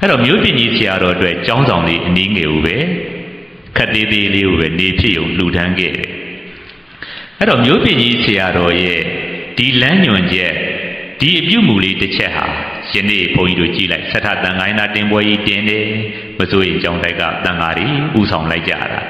အဲ့တော့မြို့ပြည်ကြီးဆရာတော်အတွက်ကျောင်းဆောင်လေးအနည်းငယ်ကိုပဲခက်သေးသေးလေးကိုပဲနေဖြစ်ုံလှူဒန်းခဲ့တယ်။အဲ့တော့မျိုးပြကြီးဆရာတော်ရဲ့ ဒီလမ်းညွန်ချက်ဒီအပြုမူလေးတစ်ချက်ဟာယနေ့ဘုန်းကြီးတို့ကြည်လိုက်ဆထတန်ခိုင်းနာတင်ပွဲကြီးတင်တယ်မစိုးရင်ကြောင်းတိုက်ကတန်ဃာတွေဥဆောင်လိုက်ကြတာ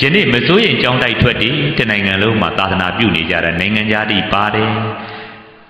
ယနေ့မစိုးရင်ကြောင်းတိုက်ထွက်တယ်တနိုင်ငံလုံးမှာသာသနာပြုနေကြတာနိုင်ငံသားတွေပါတယ်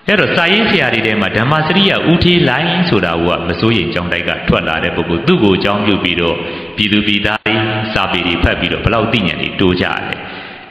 အဲ့တော့စာရေးဆရာတွေထဲမှာဓမ္မစရိယဥထေးလိုင်းဆိုတာကမစိုးရင်ကြောင်းတိုက်ကထွက်လာတဲ့ပုဂ္ဂိုလ်သူ့ကိုအကြောင်းပြုပြီးတော့ပြည်သူပြည်သားတွေစာပေတွေဖတ်ပြီးတော့ဘလောက်သိဉာဏ်တွေတိုးကြတယ်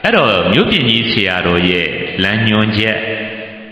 အဲ့တော့မြို့ပြင်ကြီးဆရာတော်ရဲ့လမ်းညွှန်ချက်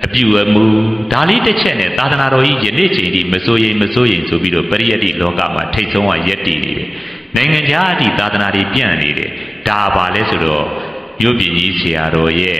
အပြုအမူဒါလေးတစ်ချက်နဲ့သာသနာတော်ကြီးယနေ့ချိန်ဒီမစိုးရင်မစိုးရင်ဆိုပြီးတော့ပရိယတ်တိလောကမှာထိတ်ဆုံးကရက်တည်နေတယ်နိုင်ငံခြားအထိသာသနာတွေပြန့်နေတယ်ဒါပါလဲဆိုတော့မြို့ပြင်ကြီးဆရာတော်ရဲ့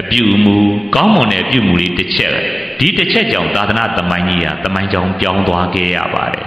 အပြုအမူကောင်းမွန်တဲ့အပြုအမူလေးတစ်ချက်ဒီတစ်ချက်ကြောင့်သာသနာတမိုင်းကြီးဟာတမိုင်းကြောင့်ပြောင်းသွားခဲ့ရပါတယ်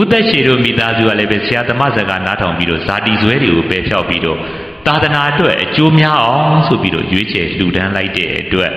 ဥသက်ရှိတို့မိသားစုကလည်းပဲဆရာသမားစကားနားထောင်ပြီးတော့ဇာတိဇွဲတွေကိုပယ်ဖြောက်ပြီးတော့သာသနာအတွက်အကျိုးများအောင်ဆိုပြီးတော့ရွေးချယ်လှူဒန်းလိုက်တဲ့အတွက်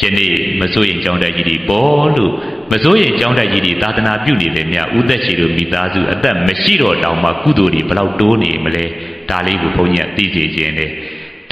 ယနေ့မစိုးရင်ကြောင်းတိုက်ကြီးတွေပေါ်လို့မစိုးရင်ကြောင်းတိုက်ကြီးတွေသာသနာပြုနေတဲ့မြတ်ဥသက်ရှိတို့မိသားစုအသက်မရှိတော့တောင်မှကုသိုလ်တွေဘလောက်တိုးနေမလဲဒါလေးကိုဘုန်းကြီးကသိစေခြင်းတယ်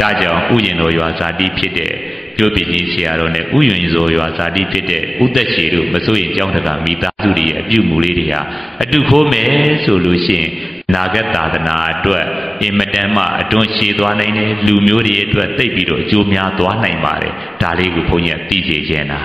ဒါကြောင့်ဥယျင်တော်ရွာဇာတိဖြစ်တဲ့ကျိုးပင်ကြီးဆရာတော်နဲ့ဥယျင်ဇော်ရွာဇာတိဖြစ်တဲ့ဥသက်ရှိတို့မစိုးရင်ကြောင်းတကမိသားစုတွေရဲ့အပြုမူလေးတွေဟာအတုခိုးမယ်ဆိုလို့ရှိရင် နာဂတ်သာသနာအတွက်အင်မတန်မှအတွန်းရှည်သွားနိုင်တယ်လူမျိုးတွေအတွက်သိပ်ပြီးတော့အကျိုးများသွားနိုင်ပါတယ်ဒါလေးကိုဘုန်းကြီးကသိစေချင်တာ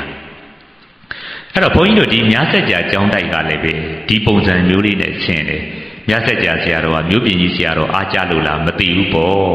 အဲ့တော့ဘုန်းကြီးတို့ဒီမြတ်ဆက်ကြာကျောင်းတိုက်ကလည်းပဲဒီပုံစံမျိုးလေးနဲ့ဆင်တယ်မြတ်ဆက်ကြာဆရာတော်ကမြို့ပြင်ကြီးဆရာတော်အားကြလို့လားမသိဘူးပေါ့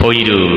ဘုန်းကြီးတို့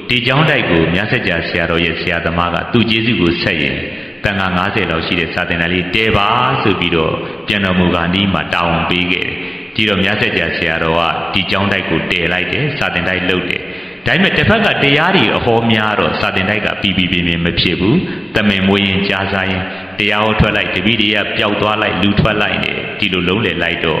ဒီကျောင်းတိုက်ကိုမြတ်ဆက်ကြာဆရာတော်ရဲ့ဆရာသမားကသူ့ကျေးဇူးကိုဆက်ရင်တန်ခါ90လောက်ရှိတဲ့စာသင်တိုင်းလေးတဲပါဆိုပြီးတော့ပြန်တော်မူကာနီးမှာတောင်းပေးခဲ့တယ် ဒီတော့မြတ်ဆက်ကြာဆရာတော်ကဒီကျောင်းတိုက်ကိုတည်လိုက်တယ်စာသင်တိုက်လုပ်တယ်ဒါပေမဲ့တစ်ဖက်ကတရားတွေအဟောများတော့စာသင်တိုက်ကပြီးပြီးပြင်းပြင်းမဖြစ်ဘူးတမင်မွေးရင်ကြားစားရင်တရားဟောထွက်လိုက်တပည့်တွေကပျောက်သွားလိုက်လူထွက်လိုက်နေဒီလိုလုံးလေလိုက်တော့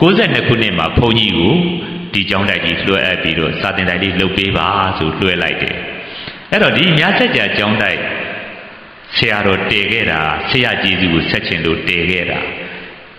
62ခုနှစ်မှာဘုန်းကြီးကိုဒီကျောင်းတိုက်ကြီးလွှဲအပ်ပြီးတော့စာသင်တိုက်လေးလုပ်ပေးပါဆိုလွှဲလိုက်တယ်အဲ့တော့ဒီမြတ်ဆက်ကြာကျောင်းတိုက်ဆရာတော်တည်ခဲ့တာဆရာကျေးဇူးကိုဆက်ချင်လို့တည်ခဲ့တာ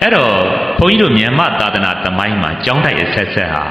အဲ့တော့ဘုန်းကြီးတို့မြန်မာသာသနာသမိုင်းမှာကျောင်းတိုက်အဆက်ဆက်ဟာ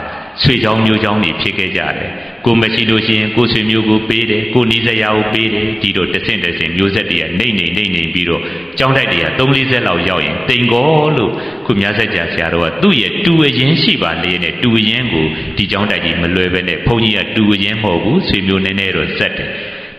ဆွေချောင်းမျိုးချောင်းတွေဖြစ်ခဲ့ကြတယ်ကိုမရှိလို့ရှိရင်ကိုဆွေမျိုးကိုပေးတယ်ကိုနီးစရာကိုပေးတယ်ဒီတော့တဆင့်တဆင့်မျိုးဆက်တွေကနေနေနေနေပြီးတော့ကျောင်းတိုက်တွေက3-40လောက်ရောက်ရင်တိမ်ကောလို့ခုမြတ်ဆက်ကြာဆရာတော်ကသူ့ရဲ့တူဝရင်ရှိပါလေနဲ့တူဝရင်ကိုဒီကျောင်းတိုက်ကြီးမလွယ်ပဲနဲ့ဘုန်းကြီးကတူဝရင်မဟုတ်ဘူးဆွေမျိုးနည်းနည်းတော့ဆက်တယ်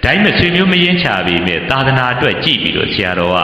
ဒါပေမဲ့ဆွေမျိုးမရင်ချပေမဲ့သာသနာအတွက်ကြည်ပြီးတော့ဆရာတော်က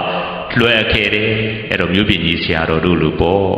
လွယ်ခဲ့တယ်အဲ့တော့မြို့ပြည်ကြီးဆရာတော်တို့လိုပေါ့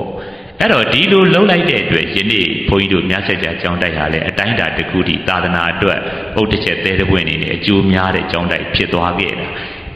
အဲ့တော့ဒီလိုလှုပ်လိုက်တဲ့အတွက်ယနေ့ဘုန်းကြီးတို့မြတ်ဆက်ကြကျောင်းတိုက်ဟာလည်းအတိုင်းတာတစ်ခုထိသာသနာအတွက်ဥဒ္ဒချက်သေးတဲ့ပွင့်နေနဲ့အကျိုးများတဲ့ကျောင်းတိုက်ဖြစ်သွားခဲ့တာ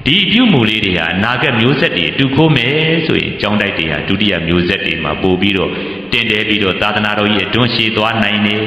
ဒီပြုမှုလေးတွေဟာအနာဂတ်မျိုးဆက်တွေတူခိုးမယ်ဆိုရင်ကျောင်းတိုက်တွေဟာဒုတိယမျိုးဆက်တွေမှာပို့ပြီးတော့တင်တယ်ပြီးတော့သာသနာတော်ကြီးအတွန်းရှည်သွားနိုင်တယ်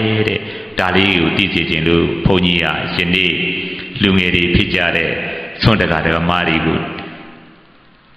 ဒါလေးကိုသိစေခြင်းလို့ဘုန်းကြီးကယနေ့လူငယ်တွေဖြစ်ကြတဲ့ဆွမ်းတကာဓမ္မတွေကို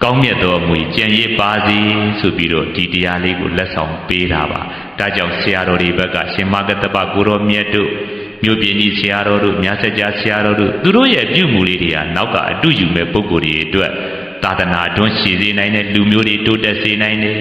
ကောင်းမြတ်သောအမွေကြံရည်ပါစီဆိုပြီးတော့ဒီတရားလေးကိုလက်ဆောင်ပေးတာပါဒါကြောင့်ဆရာတော်တွေဘက်ကရှင်မဂတပကိုရောမြတ်တို့မြို့ပြင်းကြီးဆရာတော်တို့မြတ်စကြာဆရာတော်တို့သူတို့ရဲ့ပြုမှုလေးတွေကနောက်ကအတူယူမဲ့ပုံကိုယ်တွေအတွက်သာသနာတွန်းရှည်စေနိုင်တဲ့လူမျိုးတွေတိုးတက်စေနိုင်တယ်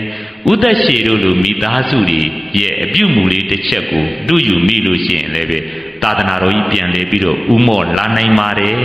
ဥသက်ရှည်တို့လိုမိသားစုတွေရဲ့အပြုမှုလေးတစ်ချက်ကိုတူယူမိလို့ရှိရင်လည်းပဲသာသနာတော်ကြီးပြန်လဲပြီးတော့ဥမော့လာနိုင်ပါတယ်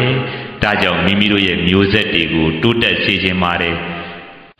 ဒါကြောင့်မိမိတို့ရဲ့မျိုးဆက်တွေကိုတိုးတက်စေခြင်းပါတယ်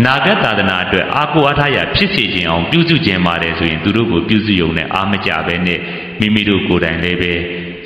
နာဂတ်သာသနာအတွက်အာကိုအားထားရဖြစ်စေခြင်းအောင်ပြုစုခြင်းပါတယ်ဆိုရင်သူတို့ကိုပြုစုရုံနဲ့အာမကြပဲနဲ့မိမိတို့ကိုယ်တိုင်လည်းပဲ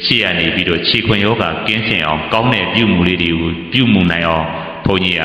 ရှေ့ရနေပြီးတော့ခြေခွင်ယောဂကင်းစင်အောင်ကောင်းတဲ့ပြုမှုလေးတွေကိုပြုမှုနိုင်အောင်ဘုန်းကြီးက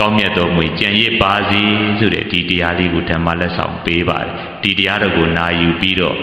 ကောင်းမြတ်တော်မူကြံရစ်ပါစီဆိုတဲ့ဒီတရားလေးကိုဓမ္မလက်ဆောင်ပေးပါတယ်ဒီတရားတော်ကိုနာယူပြီးတော့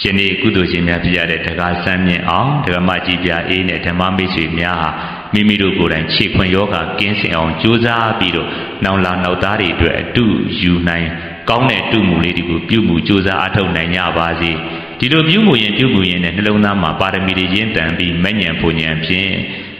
ရှင်နေ့ကုသိုလ်ရှင်များပြရတဲ့တက္ကဆန်းမြင့်အောင်ဓမ္မကြီးပြအေးနဲ့ဓမ္မမိတ်ဆွေများဟာမိမိတို့ကိုယ်တိုင်ခြေခွင်ယောဂကင်းစင်အောင်ကြိုးစားပြီးတော့နောင်လာနောက်သားတွေအတွက်အတူယူနိုင်ကောင်းတဲ့တုမှုလေးတွေကိုပြုမှုကြိုးစားအထောက်နိုင်ကြပါစေဒီလိုပြုမှုရင်ပြုမှုရင်နဲ့နှလုံးသားမှာပါရမီတွေရင်းတန်ပြီးမဉ္ဇဉ်ပူဉ္ဇဉ်ဖြင့်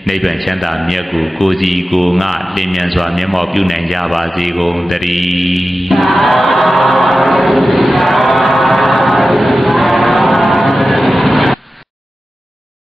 နိဗ္ဗာန်ချမ်းသာမြတ်ကိုကိုစီကိုငါလင်းမြန်စွာမျက်မှောက်ပြုနိုင်ကြပါစေကုန်သတည်း